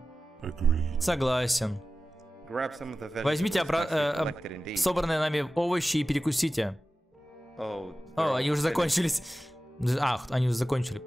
согласен. Возьмите обра- э, indeed. собранные нами овощи и перекусите. Oh, О, they're они уже закончились. Ах, они уже закончили.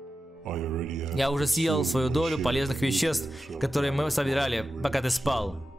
Я уже съел свою долю полезных веществ, которые мы собирали, пока ты спал.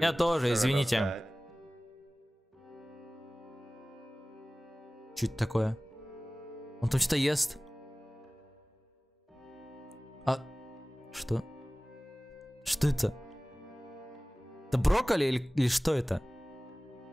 Я тоже, извините. это такое? Он там что-то ест? А... Что? Что это? Это брокколи или, или что это?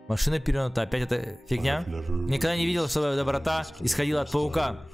Машина перевернута, опять эта фигня? Никогда не видел, чтобы доброта исходила от паука.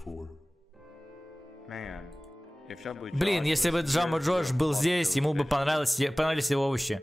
Блин, если бы Джамбо Джордж would был здесь, ему бы fish. понравилось, понравились его овощи.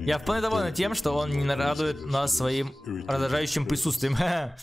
Я вполне доволен тем, что он не радует нас своим раздражающим присутствием.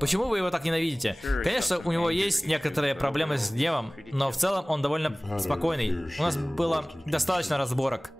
Почему вы его так ненавидите? Конечно, у него есть некоторые проблемы с гневом, но в целом он довольно спокойный. У нас было достаточно разборок.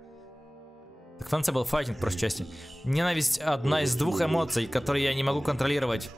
Так в конце был файтинг в прошлой части. Ненависть одна из двух эмоций, которые я не могу контролировать.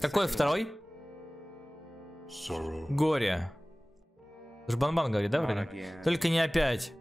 Какой второй? Горе. Это же Банбан говорит, да, вроде? Только не опять.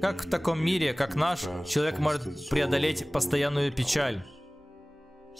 Как в таком мире, как наш, человек может преодолеть постоянную печаль?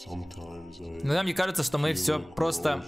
Иногда мне кажется, что мы все просто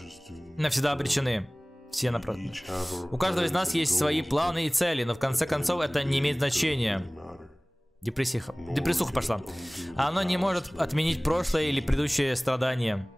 навсегда обречены. Все напротив. У каждого из нас есть свои планы и цели, но в конце концов это не имеет значения. Депрессиха. Депрессуха пошла. А оно не может отменить прошлое или предыдущее страдание.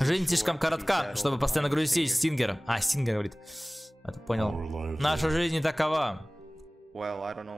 Жизнь слишком коротка, чтобы постоянно грустить. Стингер. А, Стингер говорит. Это понял. Наша жизнь не такова.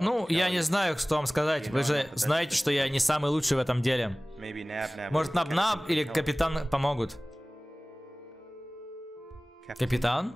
Ну, я не знаю, что вам сказать. Вы же знаете, что я не самый лучший в этом деле. Может, Набнаб Captain или. Капитан помогут? Капитан?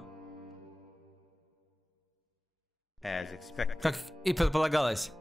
Как и предполагалось.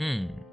Хм.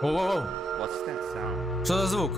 Воу-воу-воу. Что за звук?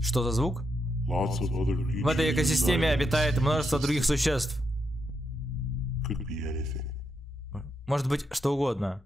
Что за звук? В этой экосистеме обитает множество других существ. Может быть, что угодно.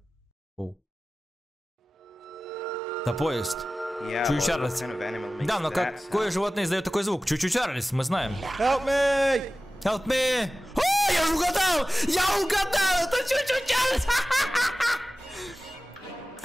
Это поезд. Yeah, Чую Чарльз. kind of Да, но какое животное издает такой звук? Чучу Чарльз, мы знаем. Help me! Help me! О, я же угадал! Я угадал! Это Чучу Чарльз!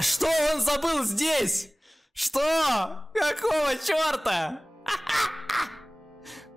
Что он забыл здесь? Что? Какого черта?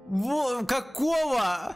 Во, какого?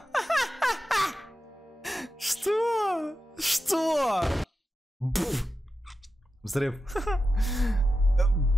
Что? Что? Взрыв.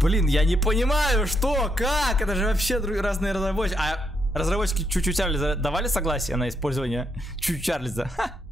Блин, я не понимаю, что, как? Это же вообще разные разработчики. А Разработчики Чучу Чарльза давали согласие на использование Чучу Чарльза? Ха!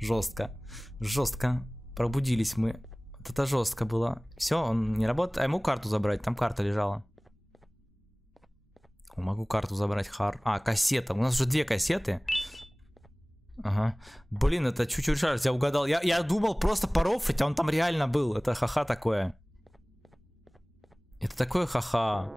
Жестко. Жестко. Пробудились мы. Это жестко было. Все, он не работает. А ему карту забрать. Там карта лежала. О, могу карту забрать. Хар. А, кассета. У нас уже две кассеты. Ага. Блин, это чуть-чуть Чарльз, я угадал. Я, я думал просто порофлить, а он там реально был. Это ха-ха такое. Это такое ха-ха.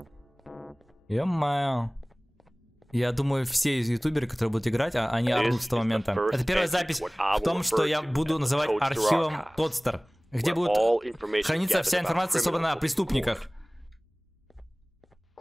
Ё-моё. Я думаю, все ютуберы, которые будут играть, а- они орнут с того момента. Это первая запись в том, что я буду называть архивом Тодстер, где будет храниться вся информация, собранная о преступниках.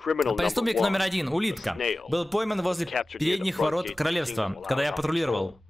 Преступник номер один, улитка, был пойман возле передних ворот королевства, когда я патрулировал.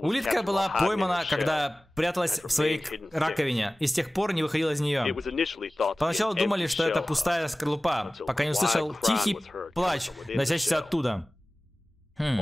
Улитка была поймана, когда пряталась в своей раковине, и с тех пор не выходила из нее. Поначалу думали, что это пустая скорлупа, пока не услышал тихий плач, доносящийся оттуда. Хм.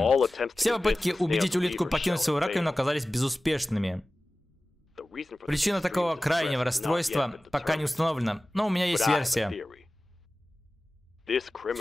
Все попытки убедить улитку покинуть свою раковину оказались безуспешными. Причина такого крайнего расстройства пока не установлена, но у меня есть версия.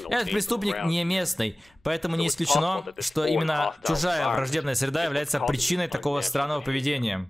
Этот преступник не местный, поэтому не исключено, что именно чужая враждебная среда является причиной такого странного поведения.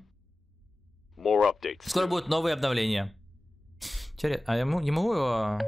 Скоро будут новые обновления. А я не могу его...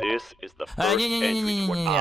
А, не-не-не-не-не-не.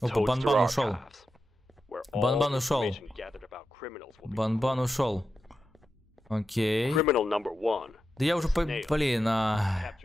Опа, Банбан ушел. Банбан ушел. Банбан ушел. Окей. Да я уже, блин, а...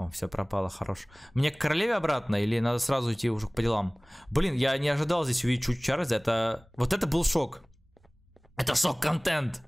О, все пропало, хорош. Мне к королеве обратно или надо сразу идти уже по делам? Блин, я не ожидал здесь увидеть чуть Чарльза. Это... Вот это был шок. Это шок-контент.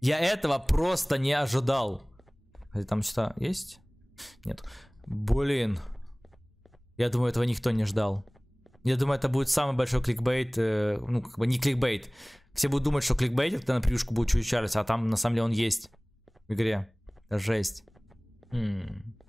Я этого просто не ожидал. Там что-то есть? Нет. Блин. Я думаю, этого никто не ждал. Я думаю, это будет самый большой кликбейт. э, ну, как бы не кликбейт. Все будут думать, что кликбейт это на превьюшку будет чуть Чарльз, а там на самом деле он есть в игре. Жесть. М. Опа,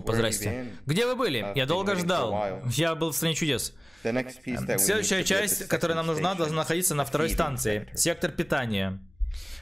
Where have you здрасте. been? Где вы были? I've Я долго ждал. Я был в стране чудес. Следующая часть, которая нам нужна, должна находиться на второй станции. Сектор питания.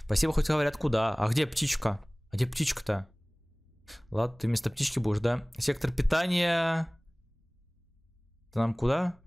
Спасибо, хоть говорят, куда. А где птичка? А где птичка-то? Ладно, ты вместо птички будешь, да? Сектор питания... Это нам куда?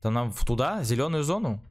Это нам в туда? Зеленую зону?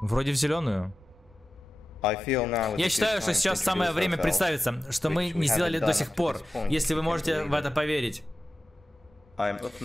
Вроде в зеленую. I feel now is a Я считаю, что сейчас самое время представиться, что мы не сделали до сих пор, если вы можете в это поверить.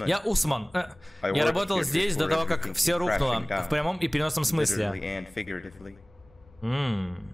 Я Усман. Э, Я работал здесь до того, как все рухнуло, в прямом и переносном смысле. М.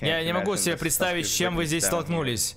Я не могу себе представить, с чем вы здесь столкнулись.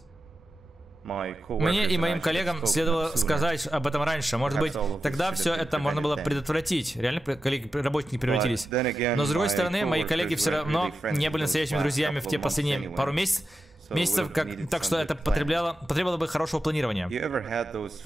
Мне и моим коллегам следовало сказать об этом раньше. Может быть, тогда все это можно было предотвратить. Реально, коллеги, работники превратились. Но с другой стороны, мои коллеги все равно не были настоящими друзьями в те последние пару месяцев. Месяцев, как, так что это plan. потребовало, бы хорошего планирования.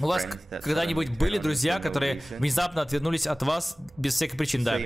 У вас когда-нибудь были друзья, которые внезапно отвернулись от вас без всяких причин, да?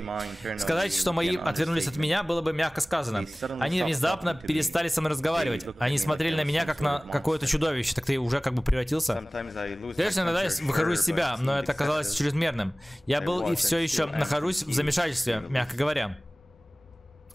Сказать, что мои отвернулись от меня, было бы мягко сказано. Они внезапно перестали со мной разговаривать. Они смотрели на меня как на какое-то чудовище. Так ты уже как бы превратился. Конечно, иногда я выхожусь из себя, но это оказалось чрезмерным. Я был и все еще нахожусь в замешательстве, мягко говоря.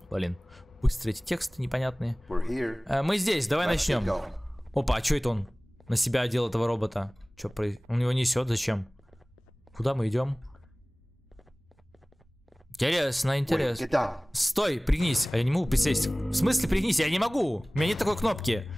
Блин, быстро эти тексты непонятные. Э, Мы здесь, давай начнем. Опа, а что это он на себя одел этого робота? Че про... Он его несет, зачем? Куда мы идем? Интересно, интересно. Стой, пригнись. А я не могу присесть. В смысле пригнись? Я не могу. У меня нет такой кнопки.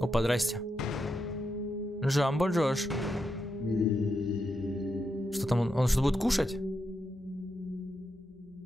Опа, здрасте. Жамбо Джош. Что там он? Он что будет кушать?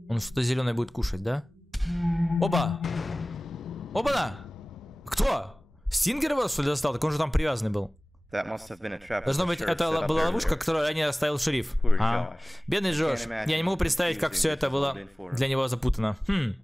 Он что-то зеленое будет кушать, да? Опа! Опа-на! Кто? Стингер его что ли достал? Так он же там привязанный был. Должно быть, это была ловушка, которую ранее оставил шериф. А. Бедный Джош. Я не могу представить, как все это было для него запутано. Хм.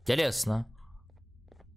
Интересно.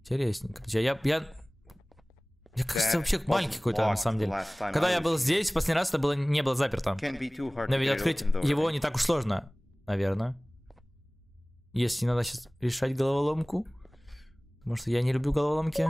Интересненько. Я, я, я, кажется, вообще маленький какой-то на самом деле. Когда я был здесь, в последний раз это было, не было заперто. Но ведь открыть его не так уж сложно, наверное. Если надо сейчас решать головоломку. Потому что я не люблю головоломки.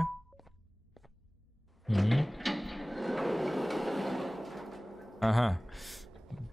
М. Ага.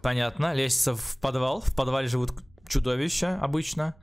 Понятно. Лестница в подвал. В подвале живут чудовища обычно.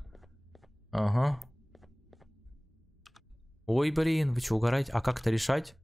Ага. Ой, блин, вы что, угораете? А как это решать?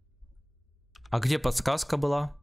А где подсказка была?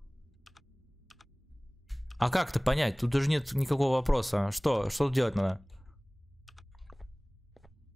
А как-то понять? Тут даже нет никакого вопроса. Что? Что тут делать надо?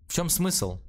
В чем смысл?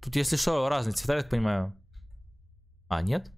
Тут, если что, разные цвета, я так понимаю. А, нет?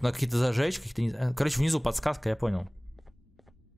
Надо какие-то зажечь, какие-то... Короче, внизу подсказка, я понял.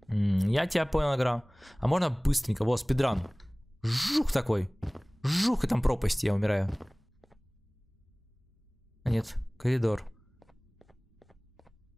М, Я тебя понял, игра. А можно быстренько? Вот, спидран. Жух такой. Жух, и там пропасть, я умираю. А нет, коридор.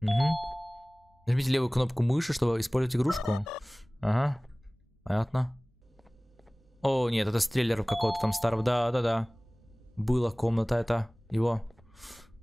Угу. Нажмите левую кнопку мыши, чтобы использовать игрушку. Ага. Понятно. О, нет, это с трейлера какого-то там старого. Да, да, да. Была комната это. Его.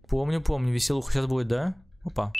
Помню, помню. Веселуха сейчас будет, да? Опа.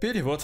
Перевод.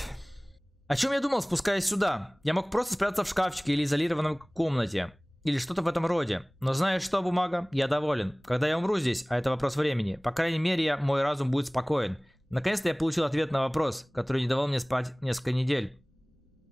О чем я думал, спускаясь сюда? Я мог просто спрятаться в шкафчике или изолированном комнате. Или что-то в этом роде. Но знаешь что, бумага? Я доволен. Когда я умру здесь, а это вопрос времени, по крайней мере, я, мой разум будет спокоен. Наконец-то я получил ответ на вопрос, который не давал мне спать несколько недель.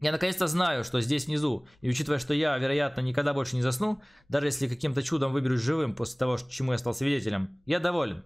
Я наконец-то знаю, что здесь внизу, и учитывая, что я, вероятно, никогда больше не засну, даже если каким-то чудом выберусь живым после того, чему я стал свидетелем, я доволен.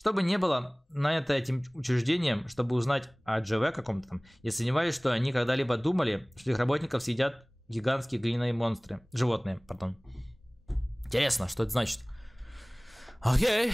Что бы ни было нанято этим учреждением, чтобы узнать о ДЖВ каком-то там, я сомневаюсь, что они когда-либо думали, что их работников съедят гигантские глиняные монстры. Животные, пардон. Интересно, что это значит. Окей,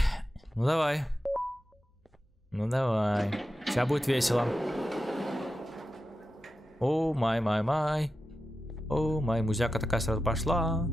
ну давай. Ну давай. Сейчас будет весело. О, май, май, май. О, май, музяка такая сразу пошла.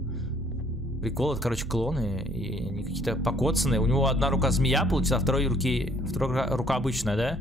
Прикол, это, короче, клоны. И они какие-то покоцанные. У него одна рука змея получится, а второй руки. Вторая рука- обычная, да?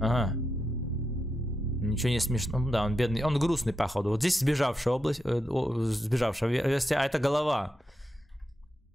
Ага. Ничего не смешно. Ну Да, он бедный. Он грустный, походу. Вот здесь сбежавшая область. э, о, сбежавшая ве- версия, а это голова.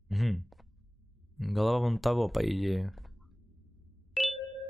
Мгм. Голова вон того, по идее.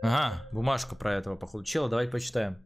Ага, бумажка про этого, походу. Чела, давай почитаем.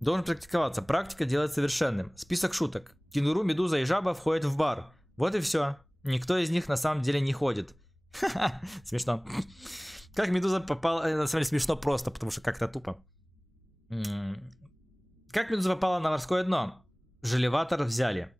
Должен практиковаться. Практика делает совершенным. Список шуток. Кенгуру, медуза и жаба входят в бар. Вот и все. Никто из них на самом деле не ходит. Ха-ха, Смешно. Как медуза попала... э, На самом деле смешно просто, потому что как-то тупо. Как медуза попала на морское дно? Желеватор взяли.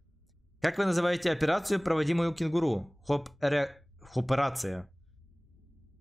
Как вы называете операцию, проводимую кенгуру? Хоп... эре- Хоперация.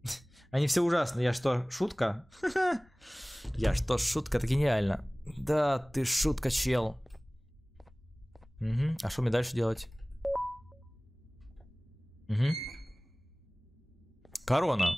Они все ужасны. Я что, шутка? Я что, шутка? Это гениально. Да, ты шутка, чел. Мгм. А что мне дальше делать? Мгм. Корона.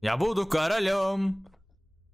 Я буду королем.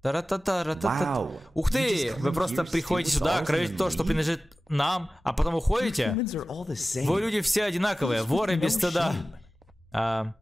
Тара-та-та-ра-та-та. Wow. Ух You ты! just Вы come просто here, приходите сюда, крадете то, что принадлежит нам, а потом уходите? Вы люди все одинаковые, воры без стыда. А,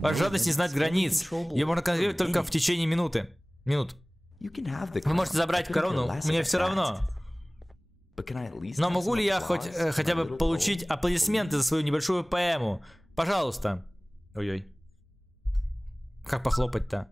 Ваша жадность не знает границ. Ее можно контролировать только в течение минуты. Минут. You can have the Вы можете забрать корону, мне все равно. Но have могу ли я хоть э, хотя бы получить аплодисменты за свою небольшую поэму? Пожалуйста. Ой-ой. Как похлопать-то?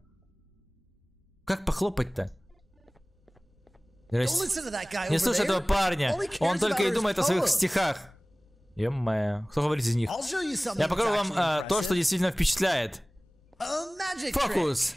Как похлопать-то? Не слушай этого парня. Он только и думает о своих стихах. Ё-моё. Кто говорит из них? Я покажу вам а, то, что действительно впечатляет. Фокус.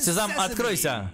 Сезам, откройся.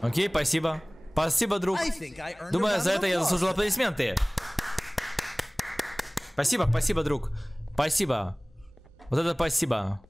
Окей, спасибо. Спасибо, друг. Думаю, за это я заслужил аплодисменты. Спасибо, спасибо, друг. Спасибо. Вот это спасибо.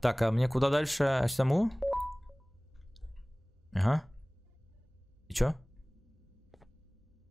Так, а мне куда дальше? А сюда могу? Ага. И чё?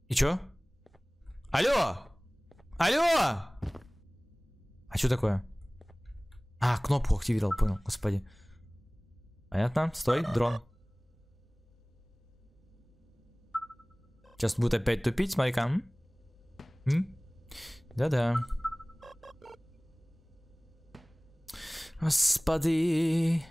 И чё? Алло! Алло! А что такое? А, кнопку активировал, понял, господи. Понятно, стой, дрон. Сейчас будет опять тупить, смотри-ка. Да-да. Господи,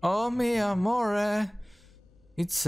о ми аморе, и. Сейчас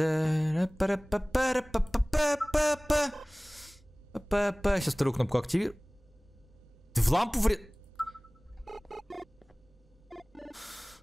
вторую кнопку активирую. Ты в лампу вред...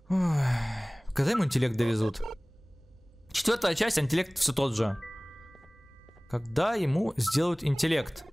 Когда ему интеллект довезут? Четвертая часть, а интеллект все тот же. Когда ему сделают интеллект?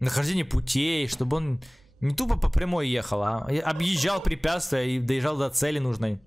Нахождение путей, чтобы он не тупо по прямой ехал, а объезжал препятствия и доезжал до цели нужной.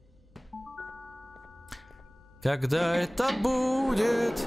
Когда это будет?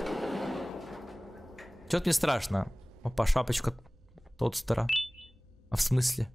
Что-то мне страшно. Опа, шапочка Тодстера. А в смысле?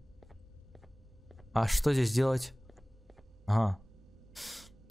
А что здесь делать? Ага.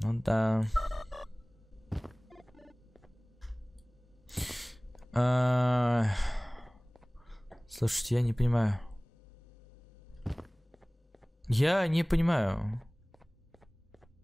Ну да. А, Слушайте, я не понимаю. Я не понимаю.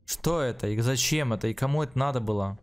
Что это? И зачем это? И кому это надо было?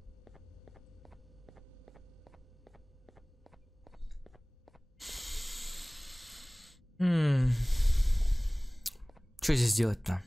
Что здесь делать-то?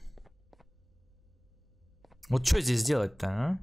Вот что здесь делать-то, а?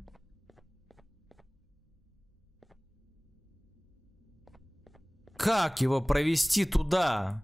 Как его провести туда?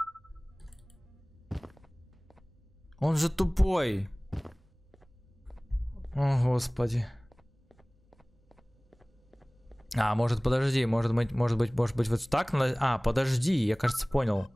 Он же тупой. О, господи. А, может, подожди, может быть, может быть, может быть, вот так надо... А, подожди, я, кажется, понял.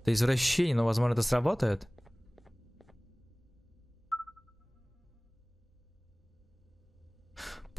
Это извращение, но, возможно, это сработает.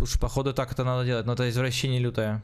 Слушай, походу так это надо делать, но это извращение лютое.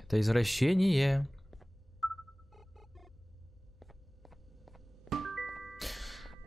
Это извращение.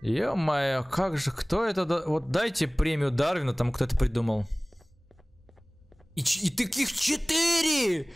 Ё-моё, как же, кто это? Вот дайте премию Дарвина, там кто это придумал. И, и таких четыре!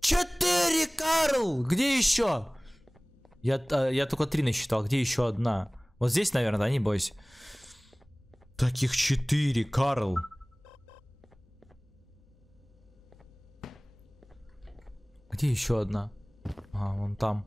Четыре, Карл! Где еще? Я, а, я только три насчитал, где еще одна? Вот здесь, наверное, да, не бойся. Таких четыре, Карл. Где еще одна? А, вон там.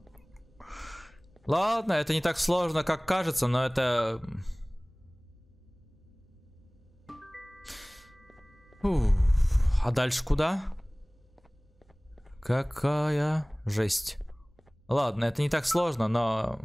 Ладно, это не так сложно, как кажется, но это... Уф. А дальше куда? Какая жесть. Ладно, это не так сложно, но...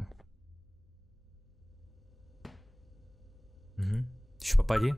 Угу. Еще попади.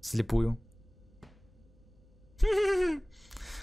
Слепую.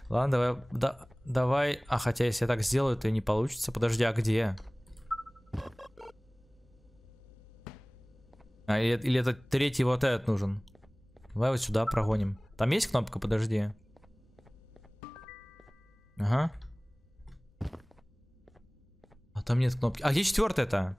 Ладно, давай, да, давай. А хотя если я так сделаю, то и не получится. Подожди, а где? А, или, или это третий вот этот нужен? Давай вот сюда прогоним. Там есть кнопка? Подожди. Ага. А там нет кнопки. А где четвертый это?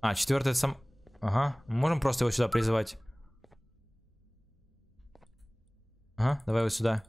А, четвертый это сам... Ага. Можем просто его сюда призывать. Ага, давай вот сюда.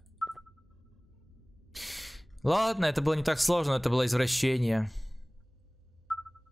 Ладно, это было не так сложно, это было извращение.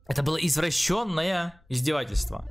Это было извращенное издевательство.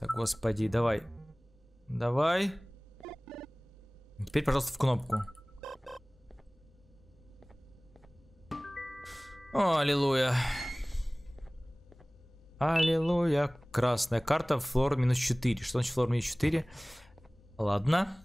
Так, господи, давай. Давай. Теперь, пожалуйста, в кнопку. О, аллилуйя. Аллилуйя. Красная карта, флор минус 4. Что значит флор минус 4? Ладно.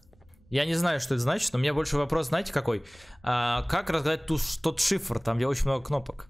Я не знаю, что это значит, но у меня больше вопрос, знаете, какой? А, как разгадать ту, тот шифр, там, где очень много кнопок?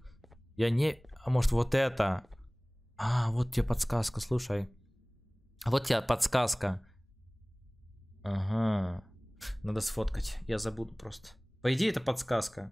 Я не... А может, вот это? А, вот тебе подсказка, слушай. Вот тебе подсказка. Ага. Надо сфоткать. Я забуду просто. По идее, это подсказка.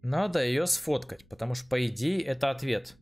Надо ее сфоткать, потому что, по идее, это ответ.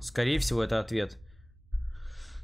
Скорее всего, это ответ.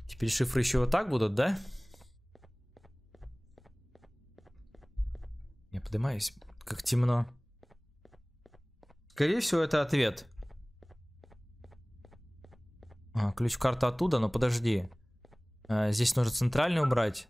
Теперь шифры еще вот так будут, да? Я поднимаюсь, как темно. Скорее всего, это ответ. А, ключ карта оттуда, но подожди. А, здесь нужно центральный убрать.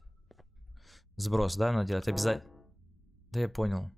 Сброс, да, надо делать обязательно. Да я понял.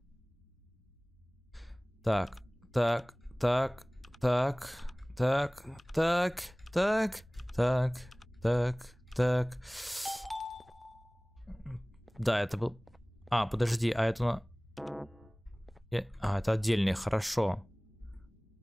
Так, так, так, так, так, так, так, так, так, так. Да, это был... А, подожди, а это... Я- А, это отдельные, хорошо.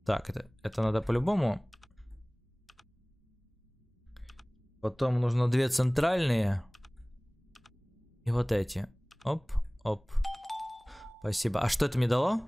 Так, это, это надо по-любому. Потом нужно две центральные. И вот эти. Оп, оп. Спасибо. А что это мне дало?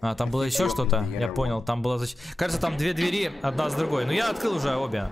А, там было еще что-то. Я понял, там было... Кажется, там две двери, одна с другой. Ну, я открыл уже обе.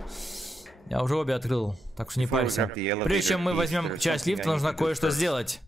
Я уже обе открыл, так что не парься. Прежде чем мы возьмем часть лифта, нужно кое-что сделать.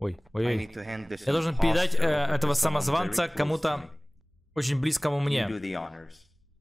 Ой, ой, ой. Я должен передать э, этого самозванца кому-то очень близкому мне.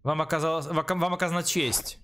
Вам, оказалось, вам оказана честь.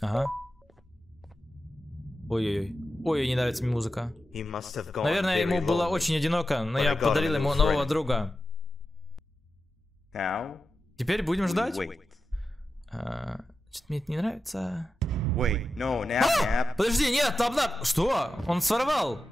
Ага. Ой-ой-ой. Ой, не нравится мне музыка. Наверное, ему было очень одиноко, но я подарил ему нового друга. Теперь будем ждать? А, Что-то мне это не нравится. Wait, no, nap, nap. Подожди, нет, Набнаб! Что? Он своровал!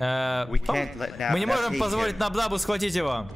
Э, let Nap Мы не можем позволить. Набнабу схватить его.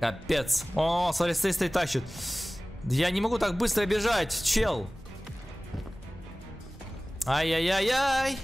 Капец. О, смотри, стоит, стоит, тащит. Я не могу так быстро бежать, чел. Ай-яй-яй-яй.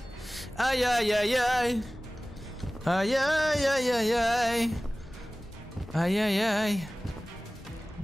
Ай-яй-яй-яй. Ай-яй-яй-яй-яй. Ай-яй-яй.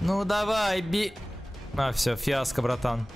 Ну давай, би... А, все, фиаско, братан.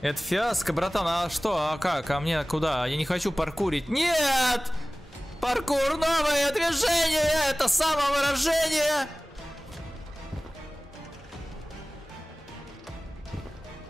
Это фиаско, братан. А что? А как? А мне куда? Я не хочу паркурить. Нет! Паркур новое движение! Это самовыражение!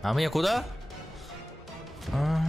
А мне куда? А.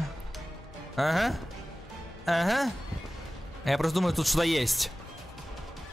Ага. Ага. Я просто думаю, тут что-то есть.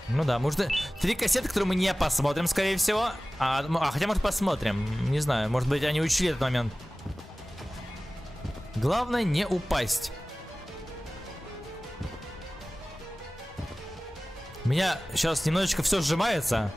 Ну да, может три кассеты, которые мы не посмотрим, скорее всего. А, м- а хотя, может, посмотрим. Не знаю, может быть, они учли этот момент. Главное не упасть. У Меня сейчас немножечко все сжимается.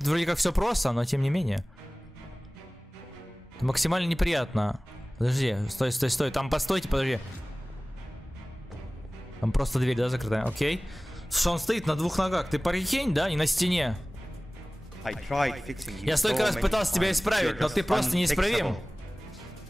Вроде как все просто, но тем не менее. Это максимально неприятно. Подожди, стой, стой, стой. Там постойте, подожди. Там просто дверь, да, закрытая? Окей. Слушай, он стоит на двух ногах. Ты прикинь, да, не на стене. Я столько раз пытался тебя исправить, но ты просто неисправим.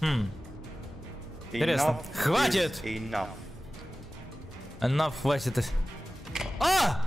Хм. Интересно. Хватит! Enough, хватит. А!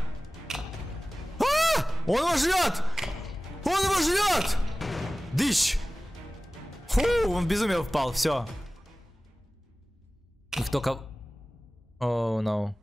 А! Он его жрет! Он его жрет! Дыщ! Фу, он в безумие впал, все. Их только... О, oh, no.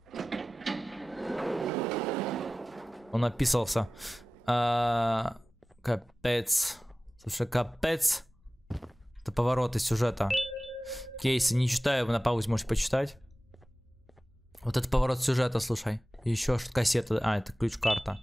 Он описался. А, капец. Слушай, капец. Это повороты сюжета. Кейсы не читаю, на паузе можете почитать. Вот это поворот сюжета, слушай. Еще что кассета. А, это ключ-карта.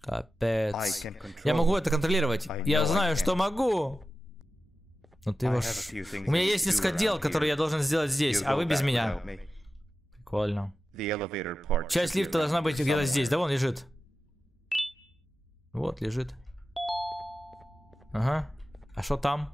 Капец. Я могу это контролировать. Я знаю, что могу. Но ты I его... have a ш- few things У меня есть несколько дел, которые я должен сделать здесь, а вы без меня. Part Часть лифта должна быть где-то здесь. Да вон лежит. Вот лежит. Ага. А что там?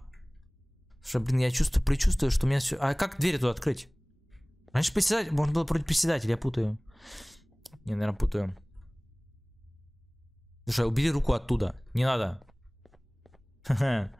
Слушай, блин, я чувствую, предчувствую, что у меня все... А как дверь эту открыть? Раньше приседать, можно было против приседателя, я путаю. Не, наверное, путаю. Слушай, убери руку оттуда. Не надо.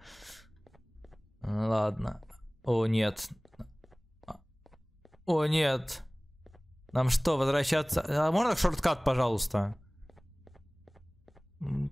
Ладно. О, нет. О, нет. Нам что, возвращаться? А можно шорткат, пожалуйста?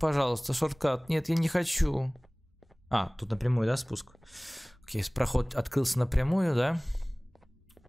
Пожалуйста, шорткат. Нет, я не хочу. А, тут напрямую, да, спуск? Окей, проход открылся напрямую, да?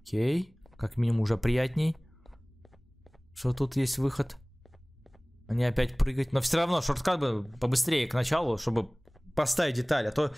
Окей. Как минимум уже приятней. Что тут есть выход? Они опять прыгать. Но все равно шорткат бы побыстрее к началу, чтобы поставить деталь. А то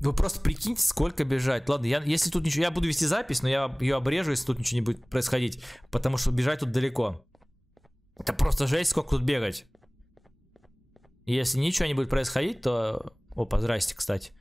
вы просто прикиньте, сколько бежать. Ладно, я, если тут ничего... Я буду вести запись, но я ее обрежу, если тут ничего не будет происходить. Потому что бежать тут далеко. Это просто жесть, сколько тут бегать. Если ничего не будет происходить, то... Опа, здрасте, кстати.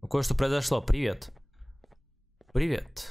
Ну, кое-что произошло. Привет. Привет.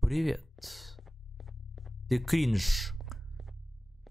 Привет. Ты кринж.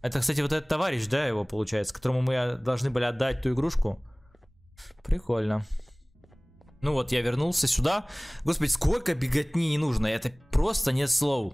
Это, кстати, вот этот товарищ, да, его получается, которому мы должны были отдать ту игрушку. Прикольно. Ну вот, я вернулся сюда. Господи, сколько беготни не нужно. Это просто нет слов.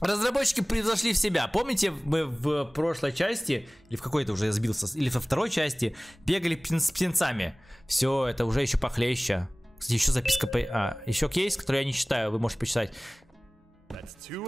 Разработчики превзошли в себя. Помните, мы в прошлой части, или в какой-то уже я сбился, или во второй части, бегали с птенцами. Все, это уже еще похлеще. Кстати, еще записка по... А, еще кейс, который я не читаю, вы можете почитать.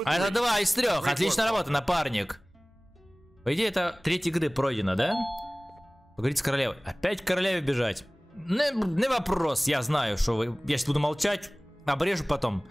А это два из трех. Отличная работа, напарник. По идее, это третья игры пройдено, да? Поговорить с королевой. Опять королеве бежать. Не, не вопрос, я знаю, что вы... Я сейчас буду молчать, обрежу потом.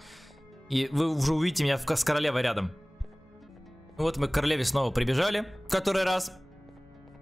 И вы уже увидите меня в- с королевой рядом. Вот мы к королеве снова прибежали. в Который раз.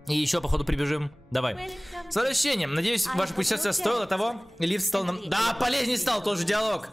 И еще, походу, прибежим. Давай. С возвращением. Надеюсь, ваше путешествие стоило того. Лифт стал нам... Да, полезней стал, тоже диалог.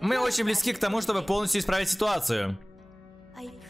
Мы очень близки к тому, чтобы полностью исправить ситуацию.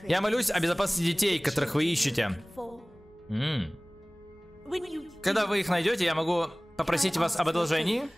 Я молюсь о безопасности детей, которых вы ищете. М. Когда вы их найдете, я могу попросить вас об одолжении.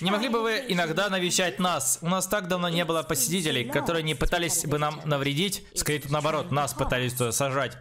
Не могли бы вы иногда навещать нас? У нас так давно не было посетителей, которые не пытались бы нам навредить. Скорее, тут наоборот, нас пытались сажать.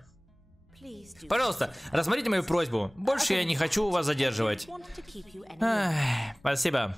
Пожалуйста, рассмотрите мою просьбу. Больше я не хочу вас задерживать. Эх, спасибо.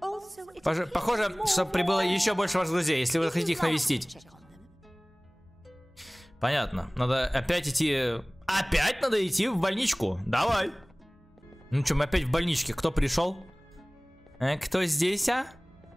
Пож- Похоже, что прибыло еще больше ваших друзей, если вы хотите их навестить. Понятно. Надо опять идти... Опять надо идти в больничку? Давай. Ну что, мы опять в больничке. Кто пришел? Э, кто здесь, а?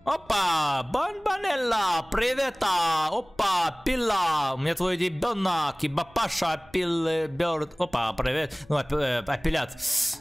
Опа! Бонбанелла! Привет! а! Опа! Пила! У меня твой ребенок! И папаша пил... Бёрд... Опа, привет! Ну, оп- э, апеллят.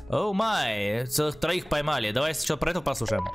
О май! Целых троих поймали. Давай сначала про это послушаем.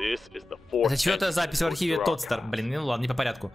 Это четвертая entry запись в архиве Тодстер. Блин, ну ладно, не по порядку.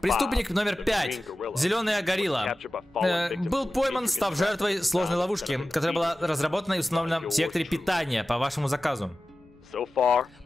Преступник номер the 5. Green Gorilla, Зеленая горилла. Э, был пойман, став жертвой сложной ловушки, которая была разработана и установлена в секторе питания по вашему заказу.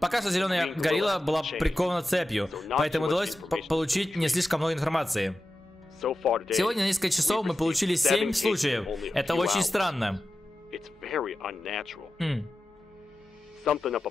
Пока что зеленая горилла была прикована цепью, поэтому удалось по- получить не слишком много информации. Сегодня на несколько часов мы получили 7 случаев. Это очень странно. It's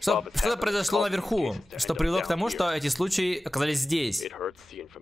Что- happened произошло наверху, что привело к тому, что эти случаи оказались здесь.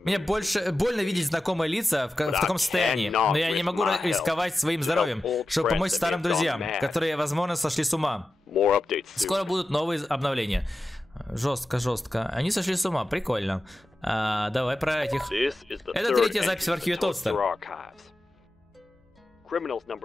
Мне больше больно видеть знакомые лица в, в таком состоянии, но я не могу рисковать своим здоровьем, чтобы помочь старым друзьям, которые, возможно, сошли с ума. Скоро будут новые обновления. Жестко, жестко. Они сошли с ума, прикольно. А, давай про этих. Это третья запись в архиве the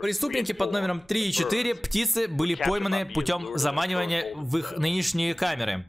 Преступники под номером 3 и 4, birds. птицы, были пойманы путем заманивания в их нынешние камеры.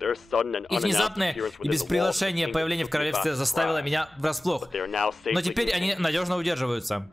Их внезапное и без приглашения появление в королевстве заставило меня врасплох. Но теперь они надежно удерживаются.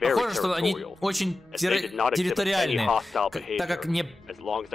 Похоже, что они очень терри- behavior так как не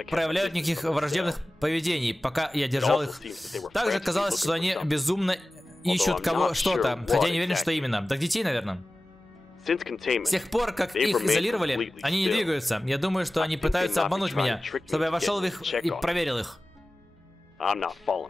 проявляют никаких враждебных поведений, пока я держал их. Также казалось, что они безумно ищут кого что-то, хотя what не уверен, что именно. Так детей, наверное. С тех пор, как их изолировали, они не двигаются. Я думаю, что они пытаются обмануть меня, чтобы я вошел в их и проверил их.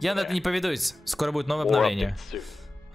Я на это не поведусь. Скоро будет новое обновление.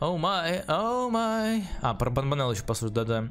Оу май, оу май. А, про Банбанеллу еще послушать, да-да.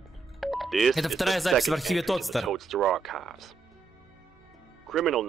Это вторая запись в архиве Тодстер.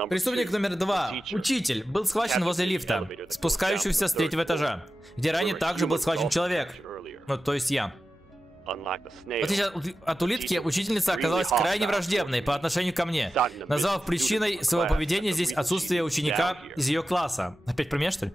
Преступник номер два, учитель, был схвачен возле лифта, спускающегося с третьего этажа, где ранее также был схвачен человек. Ну, то есть я. Unlike the В snail, отличие от, улитки, учительница оказалась крайне враждебной по отношению ко мне, назвав причиной своего поведения здесь отсутствие ученика из ее класса. Опять про меня, что ли?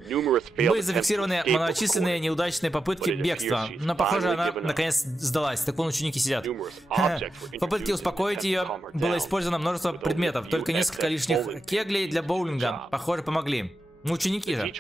Были зафиксированы многочисленные неудачные попытки бегства, но похоже, она наконец сдалась. Так вон ученики сидят. В попытке успокоить ее было использовано множество предметов, только несколько лишних кеглей для боулинга, похоже, помогли. Ну, ученики же.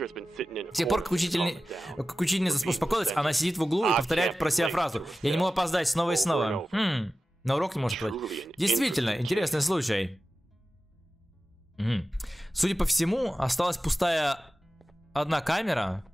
С тех пор, как, to учитель... calm it down. как учительница успокоилась, она сидит в углу и повторяет про себя фразу. Я не могу опоздать снова и снова. Хм, на урок не может an Действительно, интересный случай. Мгм. Судя по всему, осталась пустая одна камера.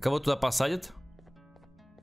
Кого туда посадят?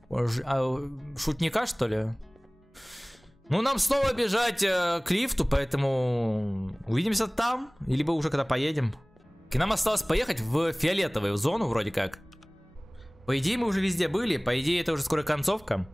Ж- а, Шутника, что ли? Ну, нам снова бежать э, к лифту, поэтому увидимся там, либо уже когда поедем. И нам осталось поехать в фиолетовую зону, вроде как. По идее, мы уже везде были, по идее, это уже скоро концовка.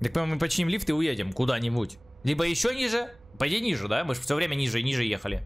Так понимаю, мы починим лифт и уедем куда-нибудь. Либо еще ниже. По идее, ниже, да? Мы же все время ниже и ниже ехали.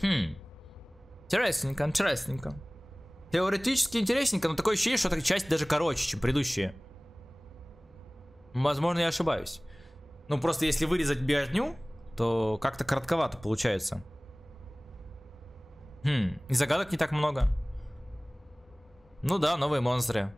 Хм. Интересненько, интересненько. Теоретически интересненько, но такое ощущение, что эта часть даже короче, чем предыдущие. Возможно, я ошибаюсь. Ну, просто если вырезать беготню, то как-то коротковато получается. Хм, и загадок не так много. Ну да, новые монстры.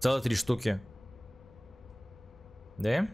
Целых три штуки. Да?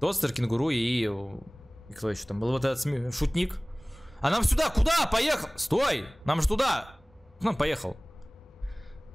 Тостер, кенгуру и... и кто еще там был? Вот этот сме- шутник. А нам сюда, куда? Поехал! Стой! Нам же туда! Ну, поехал.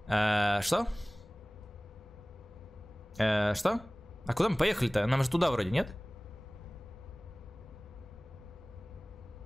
Э, что? Э, что? А куда мы поехали-то? Нам же туда вроде, нет?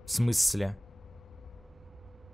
В смысле?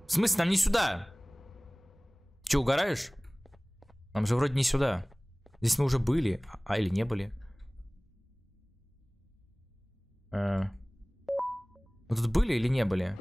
В смысле, нам не сюда? Че, угораешь? Нам же вроде не сюда. Здесь мы уже были. А, или не были? Э, Мы тут были или не были?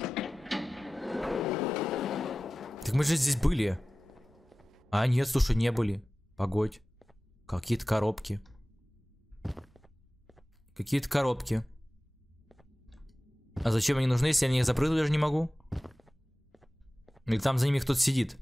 Так мы же здесь были. А, нет, слушай, не были. Погодь. Какие-то коробки. Какие-то коробки. А зачем они нужны, если я на них запрыгнуть даже не могу? Или там за ними кто-то сидит?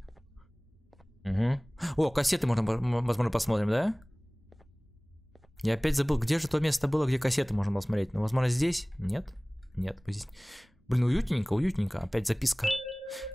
Угу. О, кассеты можно, возможно, посмотрим, да? Я опять забыл, где же то место было, где кассеты можно посмотреть. Ну, возможно, здесь? Нет? Нет, здесь. Блин, уютненько, уютненько. Опять записка,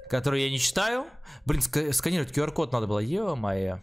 которую я не читаю. Блин, ска сканировать QR-код надо было. Ё-моё.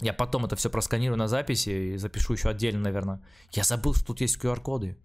Я потом это все просканирую на записи и запишу еще отдельно, наверное. Я забыл, что тут есть QR-коды.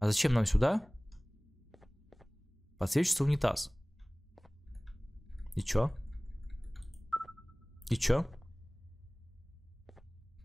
А зачем нам сюда? Подсвечивается унитаз. И чё? И чё?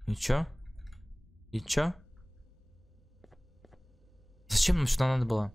И чё? И чё? Зачем нам сюда надо было?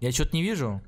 Я что-то не вижу.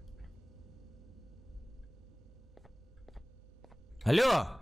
Алло!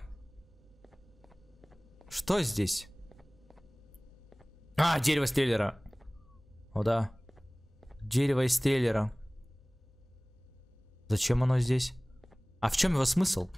Что здесь? А, дерево стреллера. О, да. Дерево из стреллера. Зачем оно здесь? А в чем его смысл?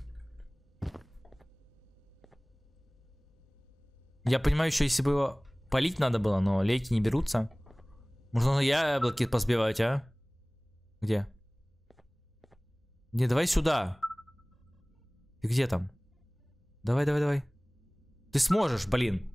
Я понимаю, еще если бы его полить надо было, но лейки не берутся. Можно яблоки посбивать, а? Где? Не, давай сюда. Ты где там? Давай, давай, давай. Ты сможешь, блин.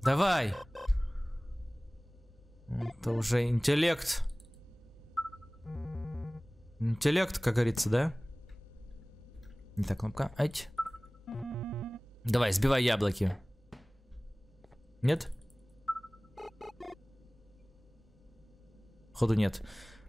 Давай. Это уже интеллект. Интеллект, как говорится, да? Не так кнопка. Ать. Давай, сбивай яблоки. Нет? Ходу нет.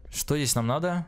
Что здесь нам надо?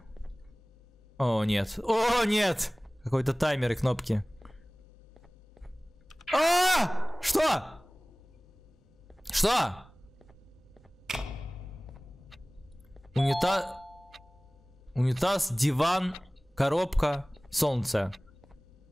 О, нет. О, нет! Какой-то таймер и кнопки. А! Что? Что? Унитаз... Унитаз, диван, коробка, солнце.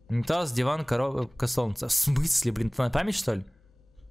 Унитаз, диван, коробка, солнце. В смысле, блин, ты на память, что ли?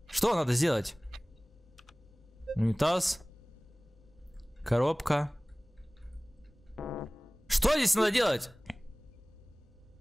Что надо сделать? Унитаз, коробка. Что здесь надо делать?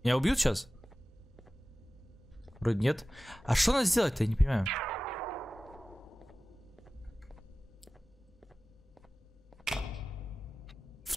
Меня убьют сейчас? Вроде нет. А что надо сделать-то, я не понимаю.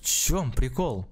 В чем прикол?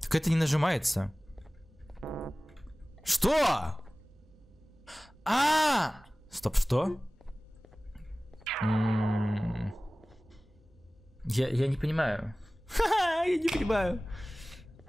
Так это не нажимается. Что? А! Стоп, что? М-м-м. Я, я не понимаю. Ха-ха, я не понимаю.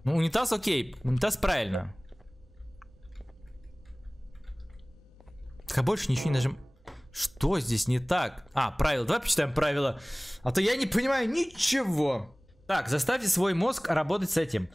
Ну, унитаз окей. Унитаз правильно. Так, а больше ничего не нажим... Что здесь не так? А, правила. Давай почитаем правила. А то я не понимаю ничего. Так, заставьте свой мозг работать с этим.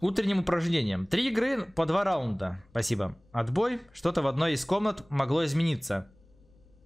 Утренним упражнением. Три игры по два раунда. Спасибо. Отбой. Что-то в одной из комнат могло измениться.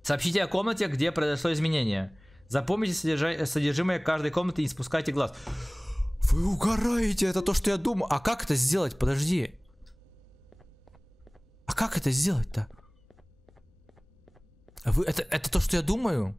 Сообщите о комнате, где произошло изменение. Запомните содержимое каждой комнаты и не спускайте глаз. Вы угораете, это то, что я думаю. А как это сделать? Подожди. А как это сделать-то? Вы, это, это то, что я думаю?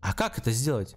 А как это сделать?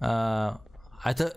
А, это...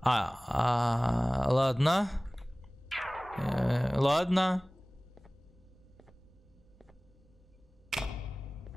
А, а ладно. Э, ладно.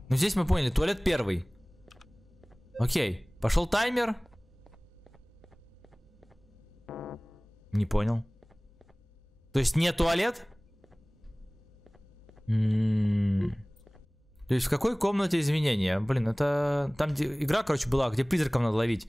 Ну здесь мы поняли, туалет первый. Окей, пошел таймер. Не понял. То есть не туалет? М-м. То есть в какой комнате изменения? Блин, это там где игра, короче, была, где призраков надо ловить.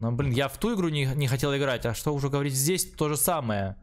Но, блин, я в ту игру не, не хотел играть, а что уже говорить здесь, то же самое.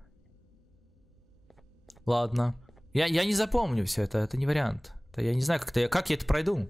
Ладно. Я, я не запомню все это, это не вариант. Это я не знаю, как, -то я, как я это пройду.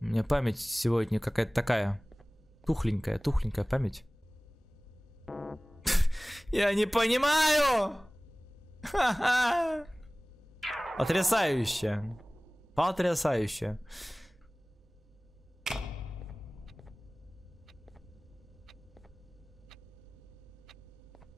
У меня память сегодня какая-то такая. Тухленькая, тухленькая память. Я не понимаю! Потрясающе. Потрясающе.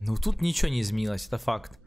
Ну тут ничего не изменилось, это факт.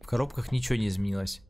В коробках ничего не изменилось.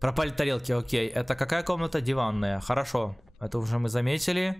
Пропали тарелки, окей. Это какая комната? Диванная. Хорошо. Это уже мы заметили.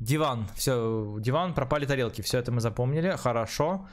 Диван. Все, диван, пропали тарелки. Все это мы запомнили. Хорошо.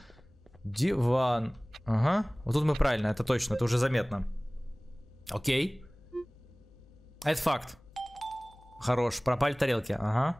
Диван. Ага. Вот тут мы правильно, это точно, это уже заметно. Окей. Это факт. Хорош. Пропали тарелки. Ага.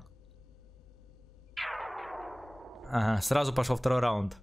Ага, сразу пошел второй раунд.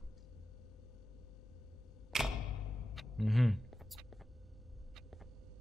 Угу.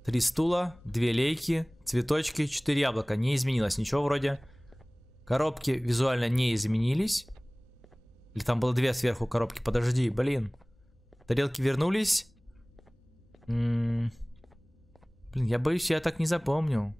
Три стула, две лейки, цветочки, четыре яблока. Не изменилось ничего вроде. Коробки визуально не изменились. Или там было две сверху коробки. Подожди, блин. Тарелки вернулись. М -м блин, я боюсь, я так не запомню.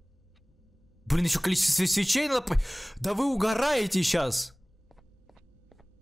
Блин, еще количество свечей надо... Да вы угораете сейчас.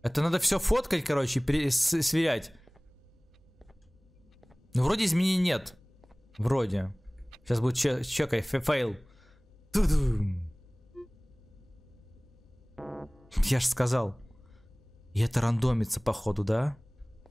Это надо все фоткать, короче, сверять. Ну, вроде изменений нет. Вроде. Сейчас будет че чекай, фейл. Я ж сказал. И это рандомится, походу, да?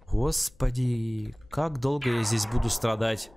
Господи, как долго я здесь буду страдать.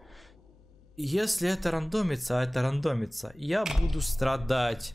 Если это рандомится, а это рандомится, я буду страдать.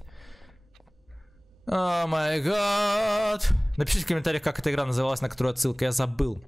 Oh my God. Напишите в комментариях, как эта игра называлась, на которую отсылка. Я забыл.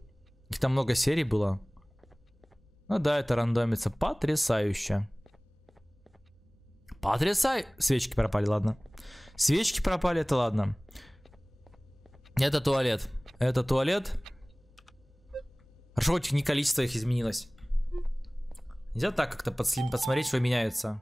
Их там много серий было. Ну да, это рандомится. Потрясающе. Потрясай. Свечки пропали, ладно. Свечки пропали, это ладно. Это туалет. Это туалет. Хорошо, хоть не количество их изменилось. Нельзя так как-то подсмотреть, что меняются.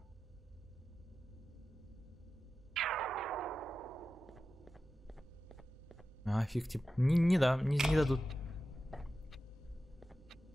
А, фиг, типа, не, не да, не, не дадут.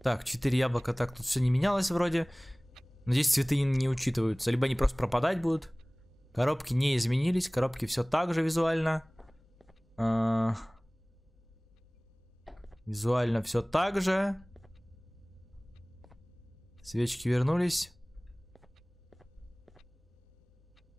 Так, 4 яблока, так, тут все не менялось вроде. Надеюсь, цветы не, не учитываются. Либо они просто пропадать будут. Коробки не изменились, коробки все так же визуально. А... Визуально все так же. Свечки вернулись.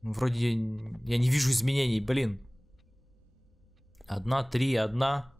Вроде я не вижу изменений, блин. Одна, три, одна.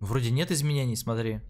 Вроде нет изменений, смотри.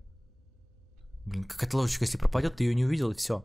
Блин, какая-то ловочка, если пропадет, ты ее не увидел, и все.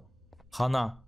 Хана.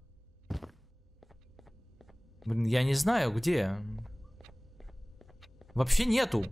Блин, я не знаю, где. Вообще нету.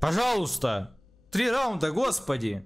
Пожалуйста. Три раунда, господи.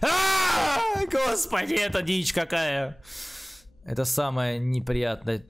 А! Господи, это дичь какая. Это самое неприятное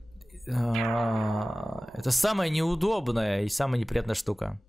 а, это самая неудобная и самая неприятная штука.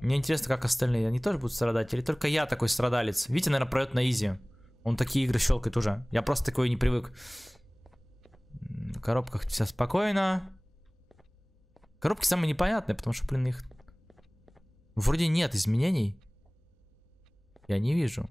Мне интересно, как остальные. Они тоже будут страдать? Или только я такой страдалец? Витя, наверное, пройдет на изи. Он такие игры щелкает уже. Я просто такой не привык. В коробках все спокойно. Коробки самые непонятные, потому что, блин, их... Вроде нет изменений. Я не вижу.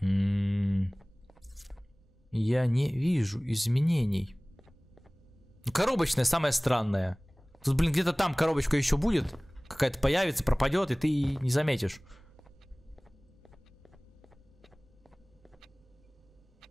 М -м -м. Я не вижу изменений. Ну, коробочная самая странная. Тут, блин, где-то там коробочка еще будет. Какая-то появится, пропадет, и ты не заметишь.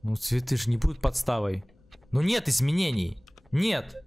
Ну, цветы же не будут подставой. Ну, нет изменений. Нет.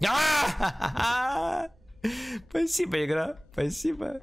Спасибо, игра. Спасибо.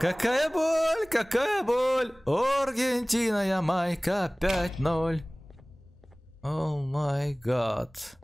Какая боль, какая боль. Аргентина, Ямайка 5-0. О май гад.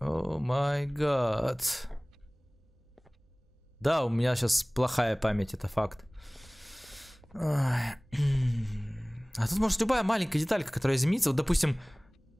О май гад. Да, у меня сейчас плохая память, это факт. А тут может любая маленькая деталька, которая изменится. Вот, допустим,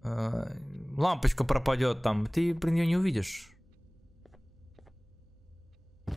э, лампочка пропадет там, ты про нее не увидишь.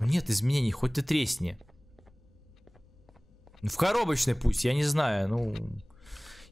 Нет изменений, хоть ты тресни. В коробочной пусть, я не знаю, ну...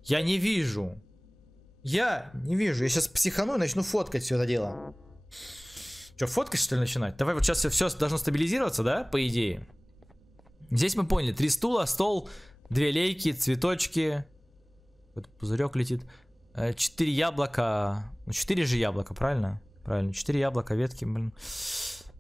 Я не вижу. Я не вижу. Я сейчас психану и начну фоткать все это дело. Что, фоткать что ли начинать? Давай вот сейчас все должно стабилизироваться, да, по идее? Здесь мы поняли. Три стула, стол, две лейки, цветочки. Вот пузырек летит. Э, четыре яблока. Ну, четыре же яблока, правильно? Правильно. Четыре яблока, ветки, блин.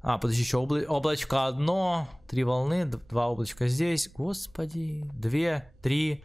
А, подожди, еще обла облачко одно, три волны, два облачка здесь. Господи, две, три,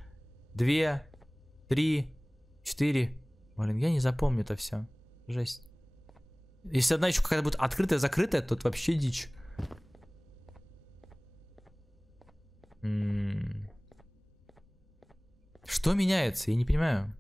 две, три, четыре. Блин, я не запомню это все. Жесть. Если одна еще какая-то будет открытая, закрытая, то это вообще дичь. Что меняется? Я не понимаю.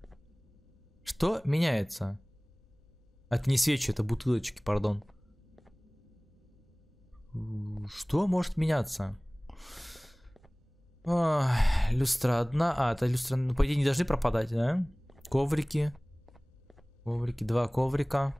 Что меняется? Это не свечи, это бутылочки, пардон. Что может меняться? Ой, люстра одна. А, это люстра, ну, по идее, не должны пропадать, да? Коврики. Коврики, два коврика.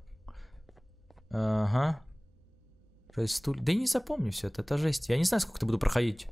Ага. Шесть стульев. Да я не запомню все это, это жесть. Я не знаю, сколько это буду проходить.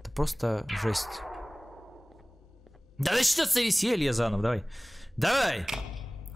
Это просто жесть. Да начнется веселье заново, давай. Давай!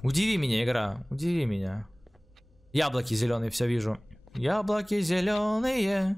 Удиви меня, игра. Удиви меня. Яблоки зеленые, все вижу. Яблоки зеленые.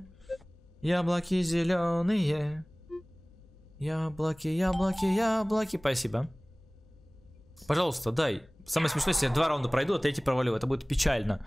Яблоки зеленые. Яблоки, яблоки, яблоки. Спасибо. Пожалуйста, дай. Самое смешное, если я два раунда пройду, а третий провалю. Это будет печально.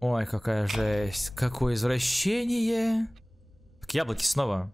Ой, какая жесть. Какое извращение. Так яблоки снова.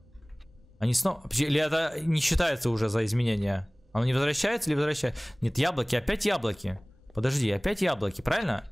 Они снова... Или это не считается уже за изменения? Оно не возвращается или возвращается? Нет, яблоки, опять яблоки. Подожди, опять яблоки, правильно?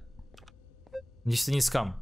Если не скам.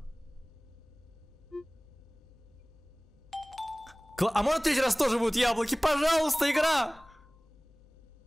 Кла а может третий раз тоже будут яблоки? Пожалуйста, игра!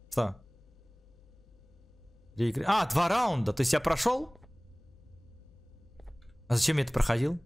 Что? Игры. А, два раунда. То есть я прошел? А зачем я это проходил?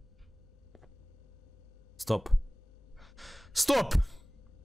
Стоп. Стоп!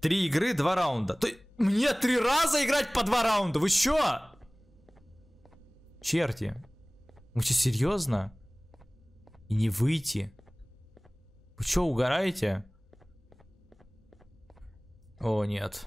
Три игры, два раунда. То мне три раза играть по два раунда. Вы чё? Черти. Вы что, серьезно? И не выйти? Вы чё, угораете? О, нет.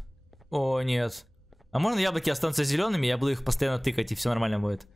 О, нет. А можно яблоки останутся зелеными, я буду их постоянно тыкать, и все нормально будет.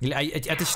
Или, а, а, это,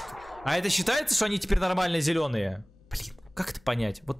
а это считается, что они теперь нормально зеленые? Блин, как это понять? Вот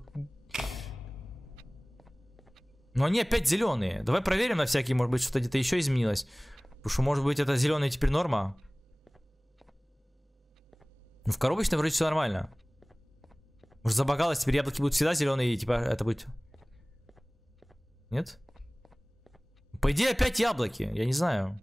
но они опять зеленые. Давай проверим на всякий, может быть, что-то где-то еще изменилось. Потому что, может быть, это зеленые теперь норма. Ну, в коробочной вроде все нормально. Может, забагалось, теперь яблоки будут всегда зеленые, и типа это будет... Нет? По идее, опять яблоки. Я не знаю.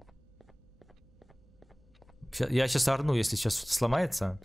Я сейчас орну, если сейчас сломается.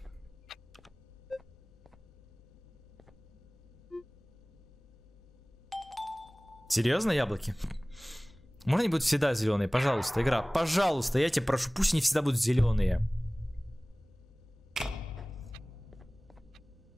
Серьезно, яблоки? Можно они будут всегда зеленые? Пожалуйста, игра. Пожалуйста, я тебя прошу, пусть они всегда будут зеленые.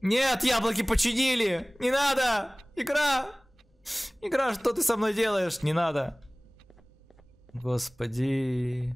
Нет, яблоки починили! Не надо! Игра! Игра, что ты со мной делаешь? Не надо. Господи.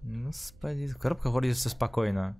Господи. Коробка вроде все спокойно.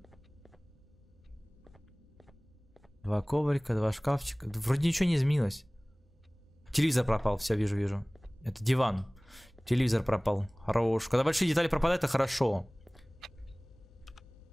Два коврика, два шкафчика. Вроде ничего не изменилось. Телевизор пропал, все, вижу, вижу. Это диван. Телевизор пропал. Хорош. Когда большие детали пропадают, это хорошо.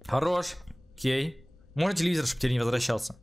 Хорош. Окей. Можно телевизор, чтобы теперь не возвращался.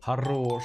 Хорош.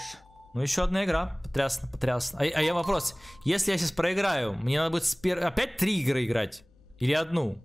Ну, еще одна игра. Потрясно, потрясно. А, а я вопрос. Если я сейчас проиграю, мне надо будет спер... опять три игры играть? Или одну?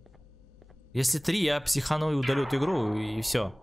Если три, я психану и удалю эту игру, и все.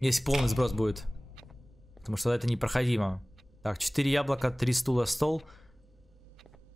Если полный сброс будет. Потому что это непроходимо. Так, 4 яблока, 3 стула, стол.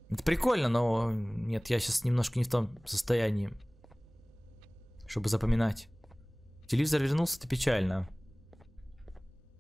Это прикольно, но нет, я сейчас немножко не в том состоянии, чтобы запоминать. Телевизор вернулся, это печально.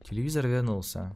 Телевизор вернулся.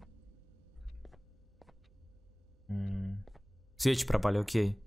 Свечи пропали, окей.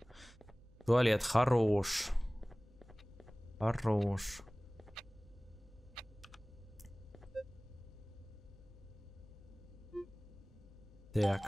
Туалет, хорош. Хорош. Так.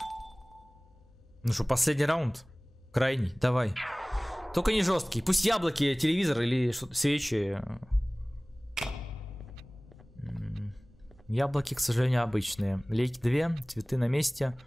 Ну что, последний раунд? Крайний, давай. Только не жесткий. Пусть яблоки, телевизор или свечи. Яблоки, к сожалению, обычные. Лейки 2, цветы на месте.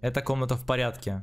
Эта комната в порядке.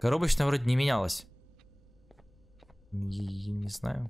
Коробочная вроде не менялась. Я не знаю.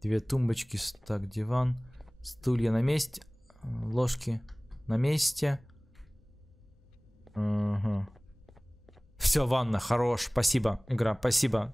Две тумбочки, так, диван. Стулья на месте. Ложки на месте. Угу. Все, ванна, хорош. Спасибо, игра, спасибо.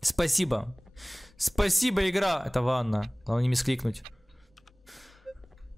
Спасибо. Спасибо, игра. Это ванна. Главное не мискликнуть.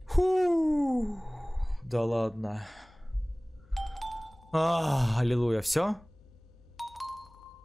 Фу. Да ладно. А, аллилуйя. Все?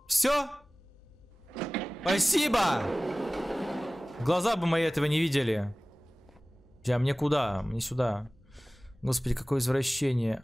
Все? Спасибо! Глаза бы мои этого не видели. А мне куда? Мне сюда. Господи, какое извращение.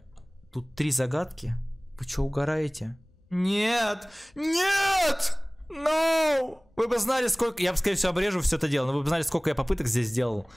Тут три загадки. Вы что, угораете? Нет! Нет! No! Вы бы знали, сколько... Я бы, скорее всего, обрежу все это дело, но вы бы знали, сколько я попыток здесь сделал.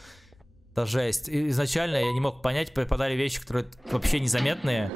Это жесть. Изначально я не мог понять, попадали вещи, которые вообще незаметные.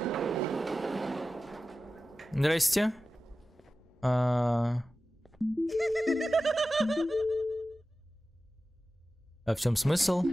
Здрасте. А... а в чем смысл?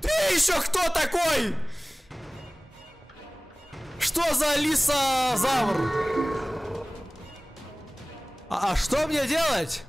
Ты еще кто такой? Что за лисозавр? А, а что мне делать?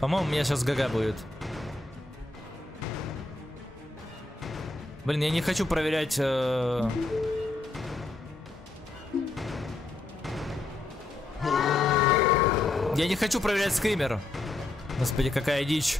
По-моему, у меня сейчас ГГ будет. Блин, я не хочу проверять... Э... Я не хочу проверять скример. Господи, какая дичь.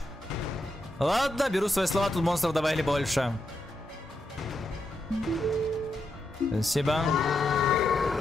Ладно, беру свои слова, тут монстров добавили больше. Спасибо.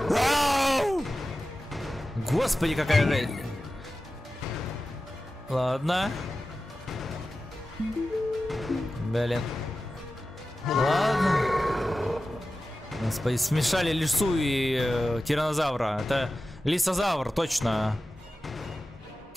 Вау! Господи, какая жесть. Ладно. Блин. Ладно. Господи, смешали лису и э, тиранозавра. Это лисозавр, точно.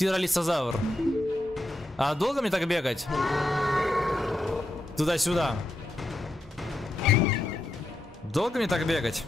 Тиролисозавр. А долго мне так бегать? Туда-сюда. Долго мне так бегать?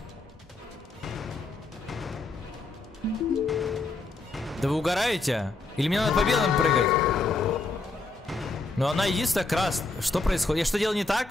Да вы угораете? Или мне надо по белым прыгать? Но она единственная красная. Что происходит? Я что делал не так?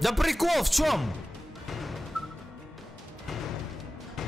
Да прикол в чем?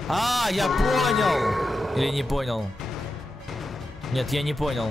А, я понял. Или не понял? Нет, я не понял.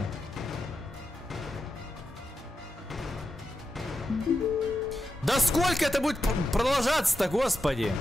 Да сколько это будет продолжаться-то, господи?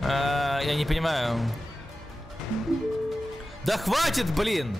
А, я не понимаю. Да хватит, блин!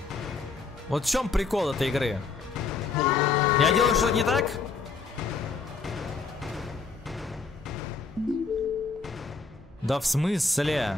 Вот в чем прикол этой игры? Я делаю что-то не так? Да в смысле?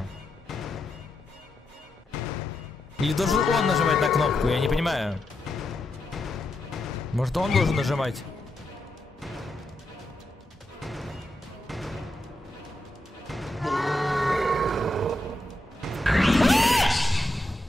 Или должен он нажимать на кнопку? Я не понимаю. Может он должен нажимать?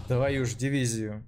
Твою ж дивизию.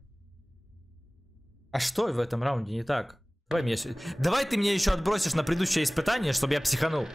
А что в этом раунде не так? Давай, меня... Давай ты мне еще отбросишь на предыдущее испытание, чтобы я психанул.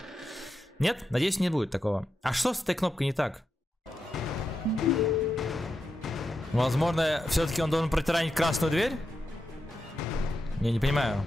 Нет? Надеюсь, не будет такого. А что с этой кнопкой не так? Возможно, все-таки он должен протиранить красную дверь? Я не понимаю.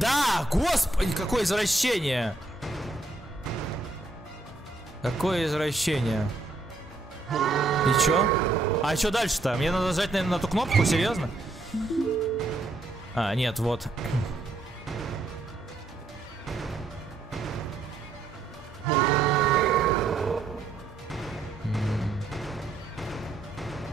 Да, господи, какое извращение. Какое извращение. И чё? А что дальше-то? Мне надо нажать, наверное, на ту кнопку? Серьезно? А, нет, вот.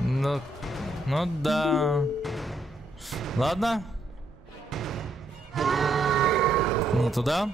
Ну, ну да. Ладно. Не туда.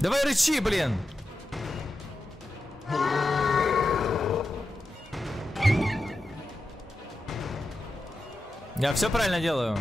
Давай рычи, блин. Я все правильно делаю.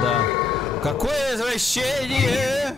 Да. Какое извращение!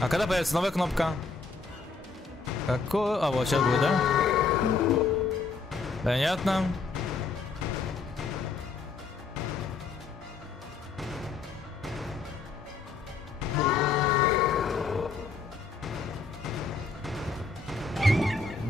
А когда появится новая кнопка? Какое... А, вот сейчас будет, да? Понятно.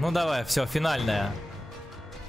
Ну давай, все, финальная.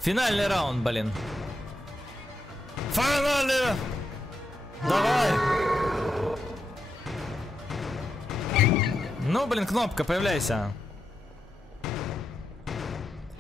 Финальный раунд, блин. Финальный! Давай! Ну, блин, кнопка, появляйся.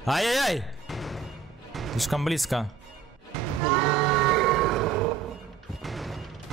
Ай-яй-яй! Слишком близко.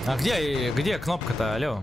А где, где кнопка-то, алло?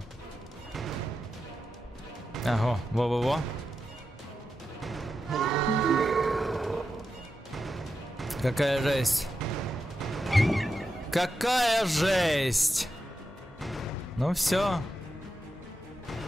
Ага, во-во-во. Какая жесть. Какая жесть. Ну все.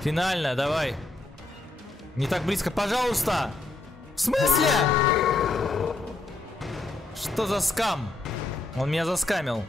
Финальная, давай. Не так близко, пожалуйста. В смысле? Что за скам? Он меня заскамил.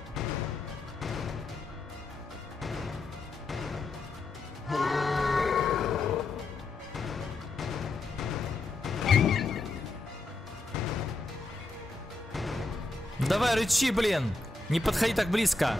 Давай рычи, блин. Не подходи так близко.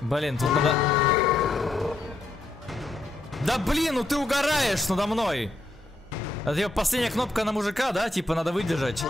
Блин, тут надо... Да блин, ну ты угораешь надо мной. Это последняя кнопка на мужика, да? Типа надо выдержать.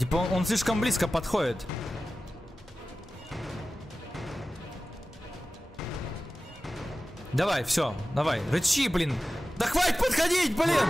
Типа он, он слишком близко подходит. Давай, все, давай, рычи, блин. Да хватит подходить, блин!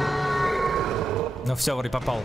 Ну все, вроде попал.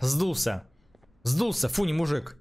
Сдулся. Сдулся, фу, не мужик.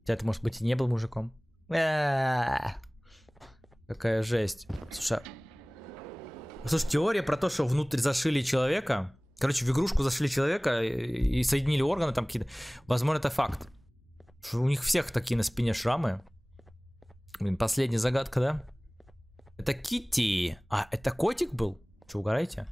Хотя ты, может быть, и не был мужиком. Какая жесть. Слушай, а, слушай, теория про то, что внутрь зашили человека. Короче, в игрушку зашли человека и соединили органы там какие-то. Возможно, это факт. У них всех такие на спине шрамы. Блин, последняя загадка, да? Это Китти. А, это котик был? Че, угораете?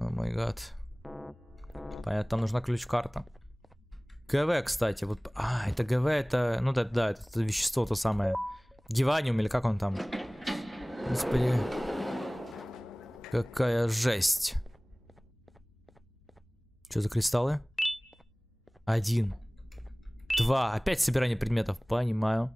О май гад. Понятно, там нужна ключ-карта. ГВ, кстати, вот... А, это ГВ, это... Ну да, да, это, это вещество то самое. Геваниум или как он там? Господи. Какая жесть. Что за кристаллы? Один. Два. Опять собирание предметов. Понимаю.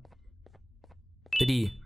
Три.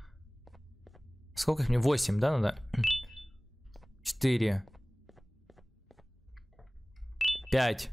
Сколько их мне? Восемь, да, надо? Четыре. Пять.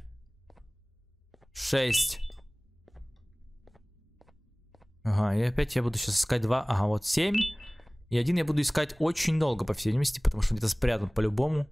Шесть. Ага, и опять я буду сейчас искать два. Ага, вот семь. И один я буду искать очень долго, по всей видимости, потому что где-то спрятан по-любому.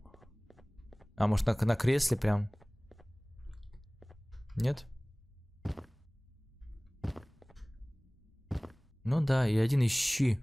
А может на, на кресле прям. Нет? Ну да, и один ищи.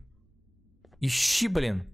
Ищи, блин.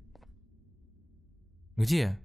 Где?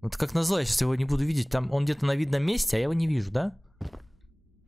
Вот как назло, я сейчас его не буду видеть. Там он где-то на видном месте, а я его не вижу, да?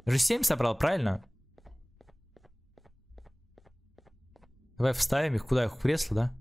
Же 7 собрал, правильно? Давай вставим их. Куда их? В кресло, да?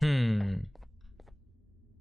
Хм.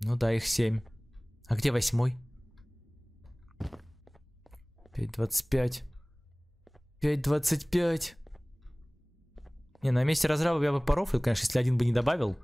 Ну да, их 7. А где восьмой? 5.25. 5.25. Не, на месте разраба я бы порофлил, конечно, если один бы не добавил.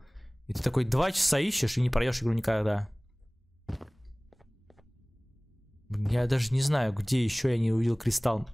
И ты такой два часа ищешь и не пройдешь игру никогда. Я даже не знаю, где еще я не увидел кристалл.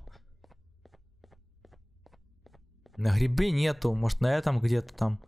На грибе нету, может на этом где-то там.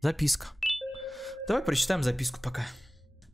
Записка. Давай прочитаем записку пока.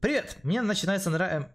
Привет, мне начинается нравиться...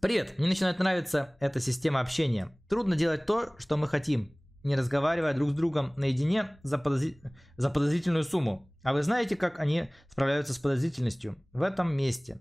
Привет, мне начинает нравиться эта система общения. Трудно делать то, что мы хотим, не разговаривая друг с другом наедине за, подозр... за подозрительную сумму. А вы знаете, как они справляются с подозрительностью в этом месте.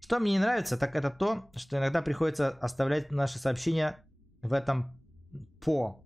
Что мне не нравится, так это то, что иногда приходится оставлять наши сообщения в этом по.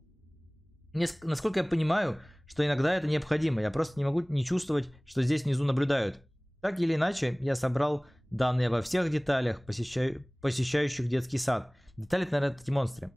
Насколько я понимаю, что иногда это необходимо. Я просто не могу не чувствовать, что здесь внизу наблюдают. Так или иначе, я собрал данные во всех деталях, посещаю, посещающих детский сад. Детали, наверное, эти монстры.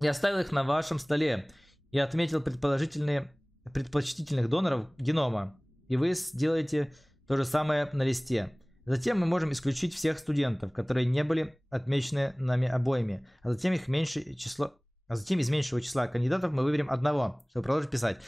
Я оставил их на вашем столе и отметил предположительные, предпочтительных доноров генома. И вы сделаете то же самое на листе. Затем мы можем исключить всех студентов, которые не были отмечены нами обоими. А затем их меньшее число... А затем из меньшего числа кандидатов мы выберем одного, чтобы продолжить писать.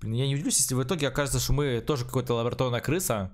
Блин, я не удивлюсь, если в итоге окажется, что мы тоже какая-то лабораторная крыса.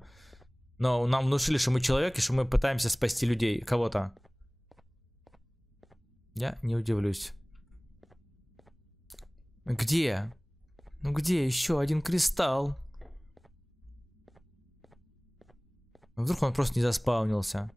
Но нам внушили, что мы человек, и что мы пытаемся спасти людей, кого-то. Я не удивлюсь. Где? Ну где еще один кристалл? Вдруг он просто не заспавнился.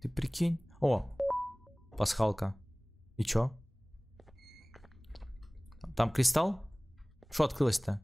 Ты прикинь? О, пасхалка. И чё? Там кристалл? Что открылось-то?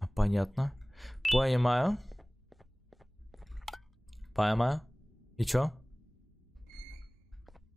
А, Понятно. Понимаю. Понимаю. И чё?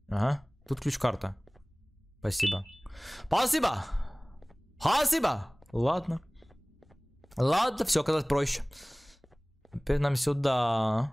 Ага. Тут ключ-карта. Спасибо. Спасибо! Спасибо! Ладно. Ладно, все оказалось проще. Теперь нам сюда.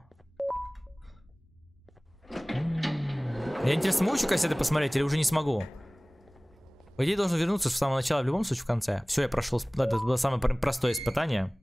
Я интересно, могу еще кассеты посмотреть или уже не смогу? По идее, должен вернуться с самого начала, в любом случае, в конце. Все, я прошел. да, Это было самое пр- простое испытание.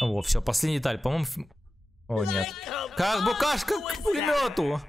О, все, последняя деталь. По-моему... О, нет. Как букашка к пулемету.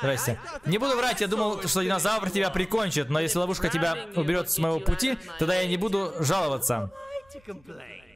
Здрасте. Не буду врать, я думал, что динозавр тебя прикончит, но если ловушка тебя уберет с моего пути, тогда я не буду жаловаться.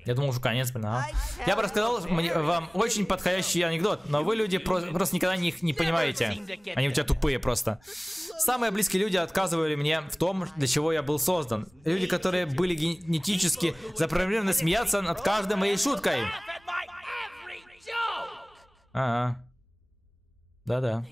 Я думал, уже конец, блин, ага. Я бы рассказал вам очень подходящий анекдот, но вы, люди, про- просто никогда их не понимаете. Они у тебя тупые просто. Самые близкие люди отказывали мне в том, для чего я был создан. Люди, которые были генетически запрограммированы смеяться над каждой моей шуткой. Ага. Да-да.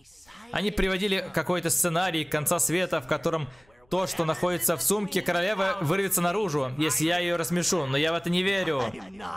Они приводили какой-то сценарий конца света, в котором то, что находится в сумке королевы, вырвется наружу, если я ее рассмешу. Но я в это не верю.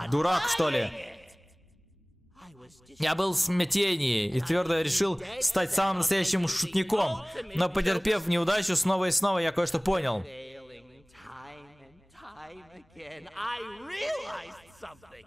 Дурак, что ли? Я был в смятении и твердо решил стать самым настоящим шутником. Но потерпев неудачу снова и снова, я кое-что понял. Failing time and time again, I realized something.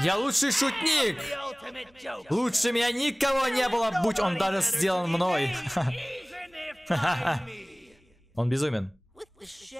Я лучший шутник! Лучше меня никого не было, будь он даже сделан мной. Он безумен.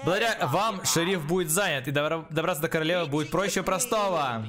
Благодаря вам шериф будет занят, и добра- добраться до королевы будет проще простого.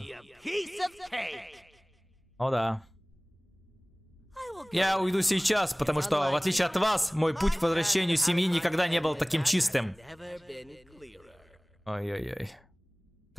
О да. Я уйду сейчас, потому что, в отличие от вас, мой путь к возвращению семьи никогда не был таким чистым. Ой-ой-ой.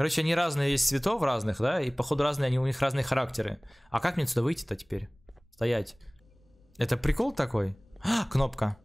Короче, они разные, есть цветов разных, да? И походу разные, они у них разные характеры. А как мне сюда выйти-то теперь? Стоять. Это прикол такой? А, кнопка.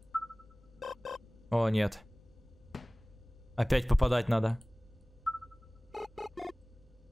О, нет. Опять попадать надо.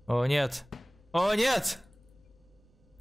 О, нет. О, нет!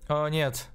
О, нет.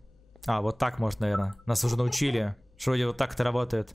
А, вот так можно, наверное. Нас уже научили, что вроде вот так это работает.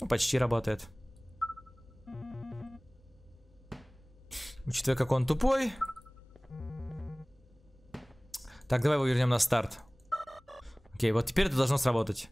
Ну, почти работает. Учитывая, как он тупой. Так, давай его вернем на старт. Окей, вот теперь это должно сработать.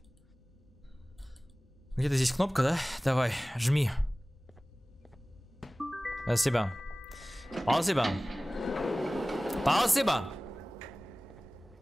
Где-то здесь кнопка, да? Давай, жми. Спасибо. Спасибо. Спасибо.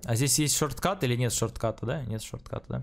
А здесь есть шорткат или нет шортката, да? Нет шортката, да?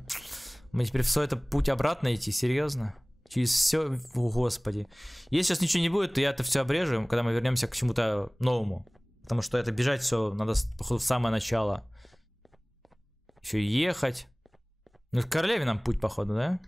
Мы теперь все это путь обратно идти, серьезно? Через все, о господи. Если сейчас ничего не будет, то я это все обрежу, когда мы вернемся к чему-то новому. Потому что это бежать все надо, походу, в самое начало. Еще ехать. Ну, к королеве нам путь, походу, да?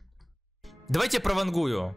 Давайте я провангую.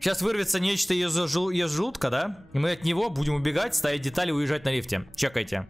Сейчас вырвется нечто из, жел- из желудка, да? И мы от него будем убегать, ставить детали, уезжать на лифте. Чекайте.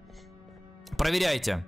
Проверяйте.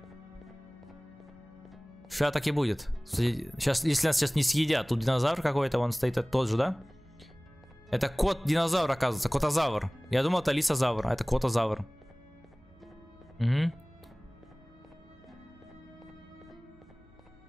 Сейчас так и будет. Сейчас, если нас сейчас не съедят, тут динозавр какой-то, он стоит тот же, да? Это кот-динозавр, оказывается, котозавр. Я думал, это лисозавр, а это котозавр. Угу.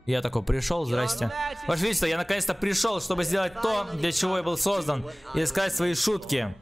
Я такой пришел, здрасте. Ваше Величество, я наконец-то пришел, чтобы сделать то, для чего я был создан, и сказать свои шутки.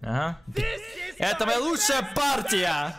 Ага. Это моя лучшая партия!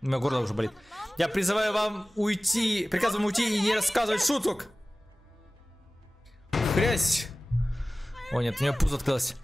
У меня горло уже болит. Я призываю вам уйти, приказываю уйти и не рассказывать шуток. Хрясь. О нет, у меня пузо открылось.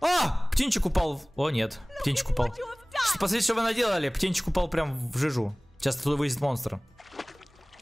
А! Птенчик упал. О нет, птенчик упал. Что, посмотрите, что вы наделали. Птенчик упал прям в жижу. Сейчас оттуда вылезет монстр.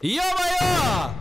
Ё-моё!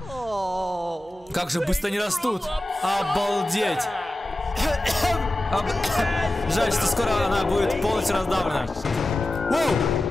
Как же быстро они растут. Обалдеть. Об- Жаль, что скоро она будет полностью раздавлена. Воу!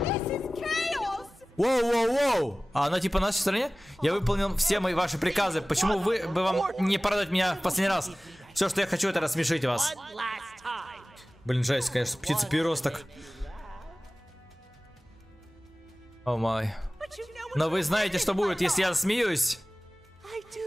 Воу, воу, воу! А она типа на нашей стороне? Я выполнил все мои ваши приказы. Почему вы бы вам не продать меня в последний раз? Все, что я хочу, это рассмешить вас. Блин, жесть, конечно, птица переросток. О май. Но вы знаете, что будет, если я смеюсь?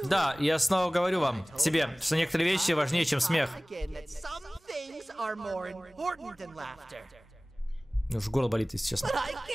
Да, я снова говорю вам, себе, что некоторые вещи важнее, чем смех. Уж горло болит, если честно.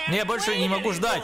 Я больше не могу ждать.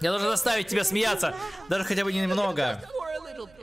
Я должен заставить тебя смеяться. Даже хотя бы немного.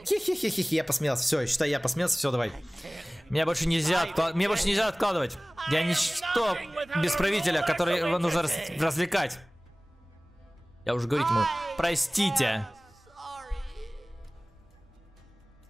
Хи-хи-хи-хи, я посмеялся. Все, считай, я посмеялся. Все, давай. Меня больше нельзя, откла- меня больше нельзя откладывать. Я ничто без правителя, который нужно рас- развлекать. Я уже говорить ему. Простите.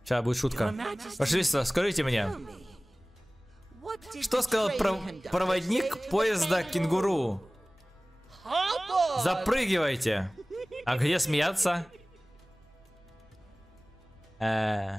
Сейчас будет шутка. Ваше Величество, скажите мне, что сказал про- проводник поезда кенгуру? Запрыгивайте. А где смеяться? Э,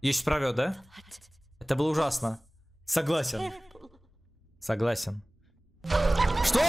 Есть прорвет, да? Это было ужасно. Согласен. Согласен. Что?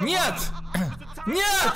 Нет! Нет!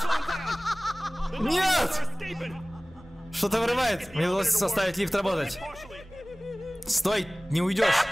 Нет! Что-то вырывает. Мне удалось составить лифт работать. Стой, не уйдешь.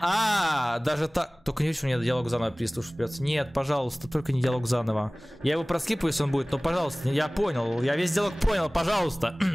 А, даже так. Только не видишь, меня диалог заново переслушать придется. Нет, пожалуйста, только не диалог заново. Я его проскипаю, если он будет, но пожалуйста, я понял. Я весь диалог понял, пожалуйста.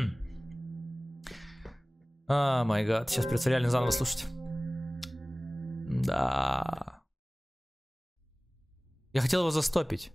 А, май гад, сейчас придется реально заново слушать. Да. Я хотел его застопить.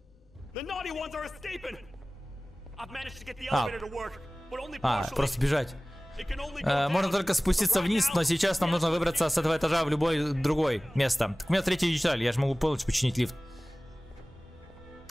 А, partially. просто бежать. Go Э, можно только спуститься вниз, но сейчас нам нужно выбраться с этого этажа в любой другой место. Так у меня третья деталь, я же могу полностью починить лифт.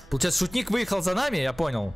Получается, шутник выехал за нами, я понял.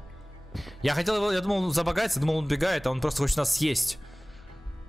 Я хотел его, я думал, он забагается, думал, он убегает, а он просто хочет нас съесть.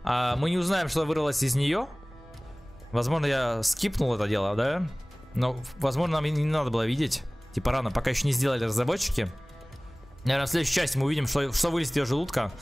А мы не узнаем, что вырвалось из нее. Возможно, я скипнул это дело, да? Но, возможно, нам и не надо было видеть. Типа рано, пока еще не сделали разработчики. Наверное, в следующей части мы увидим, что, что вылезет из ее желудка.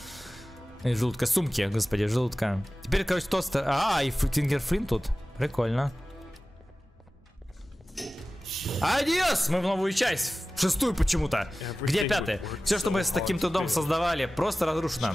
Желудка, сумки, господи, желудка. Теперь, короче, тостер. А, и фингерфрин тут. Прикольно. Адиос! Мы в новую часть. В шестую почему-то. Где пятая? Все, что мы с таким трудом создавали, просто разрушено.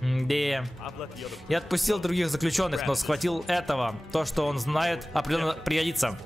Other Я отпустил других заключенных, но схватил этого. То, что он знает, определенно пригодится.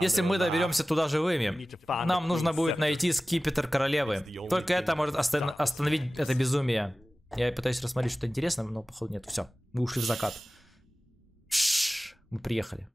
Если мы доберемся туда живыми, нам нужно будет найти скипетр королевы. Только это может остан- остановить это безумие. Я пытаюсь рассмотреть что-то интересное, но походу нет. Все, мы ушли в закат. Шш, мы приехали.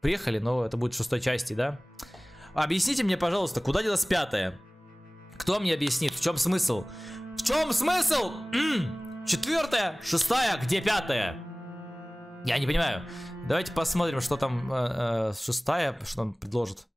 Приехали, но это будет в шестой части, да? Объясните мне, пожалуйста, куда делась пятая? Кто мне объяснит, в чем смысл? В чем смысл? Четвертая, шестая, где пятая? Я не понимаю. Давайте посмотрим, что там э, э, шестая, что он предложит.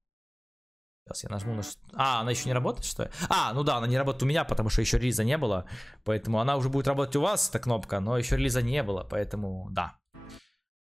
Сейчас я нажму на... А, она еще не работает, что ли? А, ну да, она не работает у меня, потому что еще релиза не было. Поэтому она уже будет работать у вас, эта кнопка, но еще релиза не было, поэтому да.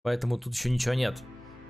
Поэтому тут еще ничего нет.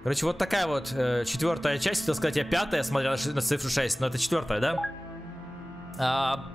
Короче, вот такая вот э, четвертая часть. Хотел сказать, я пятая, смотря на, на цифру 6, но это четвертая, да? А,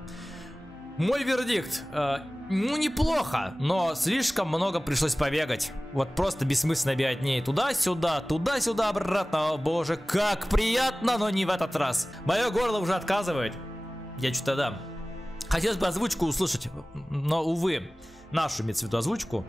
мой вердикт. э, ну, неплохо, но слишком много пришлось побегать. Вот просто бессмысленно бегать ней туда-сюда, туда-сюда, обратно. О боже, как приятно, но не в этот раз. Мое горло уже отказывает. Я что-то да. Хотелось бы озвучку услышать, но, увы, нашу имеется в озвучку.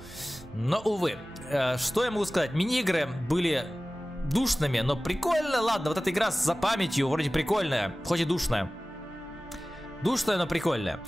Но, увы, Э, что я могу сказать? Мини-игры были душными, но прикольно. Ладно, вот эта игра за памятью вроде прикольная, хоть и душная. Душная, но прикольная.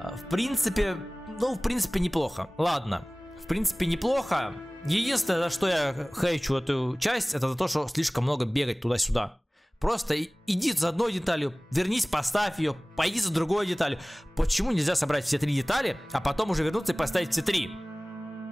А, В принципе, ну, в принципе, неплохо. Ладно. В принципе, неплохо. Единственное, за что я хейчу эту часть, это за то, что слишком много бегать туда-сюда. Просто иди за одной деталью, вернись, поставь ее, пойди за другой деталью. Почему нельзя собрать все три детали, а потом уже вернуться и поставить все три?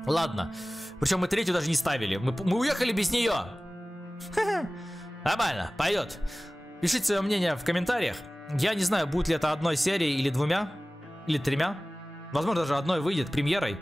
Ладно. Причем мы третью даже не ставили. Мы, мы уехали без нее. Нормально, пойдет. Пишите свое мнение в комментариях. Я не знаю, будет ли это одной серией или двумя, или тремя. Возможно, даже одной выйдет премьерой.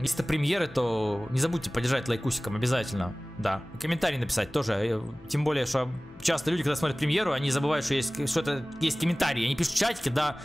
Если это премьеры, то не забудьте поддержать лайкусиком обязательно. Да. Комментарий написать тоже. э, Тем более, что часто люди, когда смотрят премьеру, они забывают, что есть что это есть комментарии. Они пишут в чатике, да,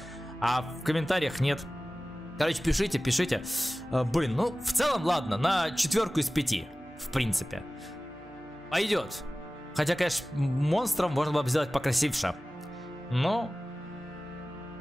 а в комментариях нет. Короче, пишите, пишите. Э, Блин, ну, в целом, ладно, на четверку из пяти, в принципе. Пойдет. Хотя, конечно, монстром можно было бы сделать покрасивше. Но...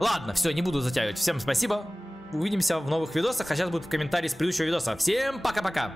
Ладно, все, не буду затягивать. Всем спасибо. Увидимся в новых видосах, а сейчас будет комментарий с предыдущего видоса. Всем пока-пока!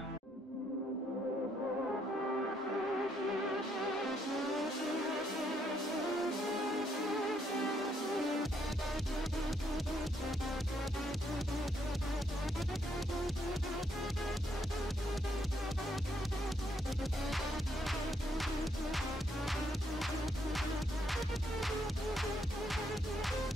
We'll be right back.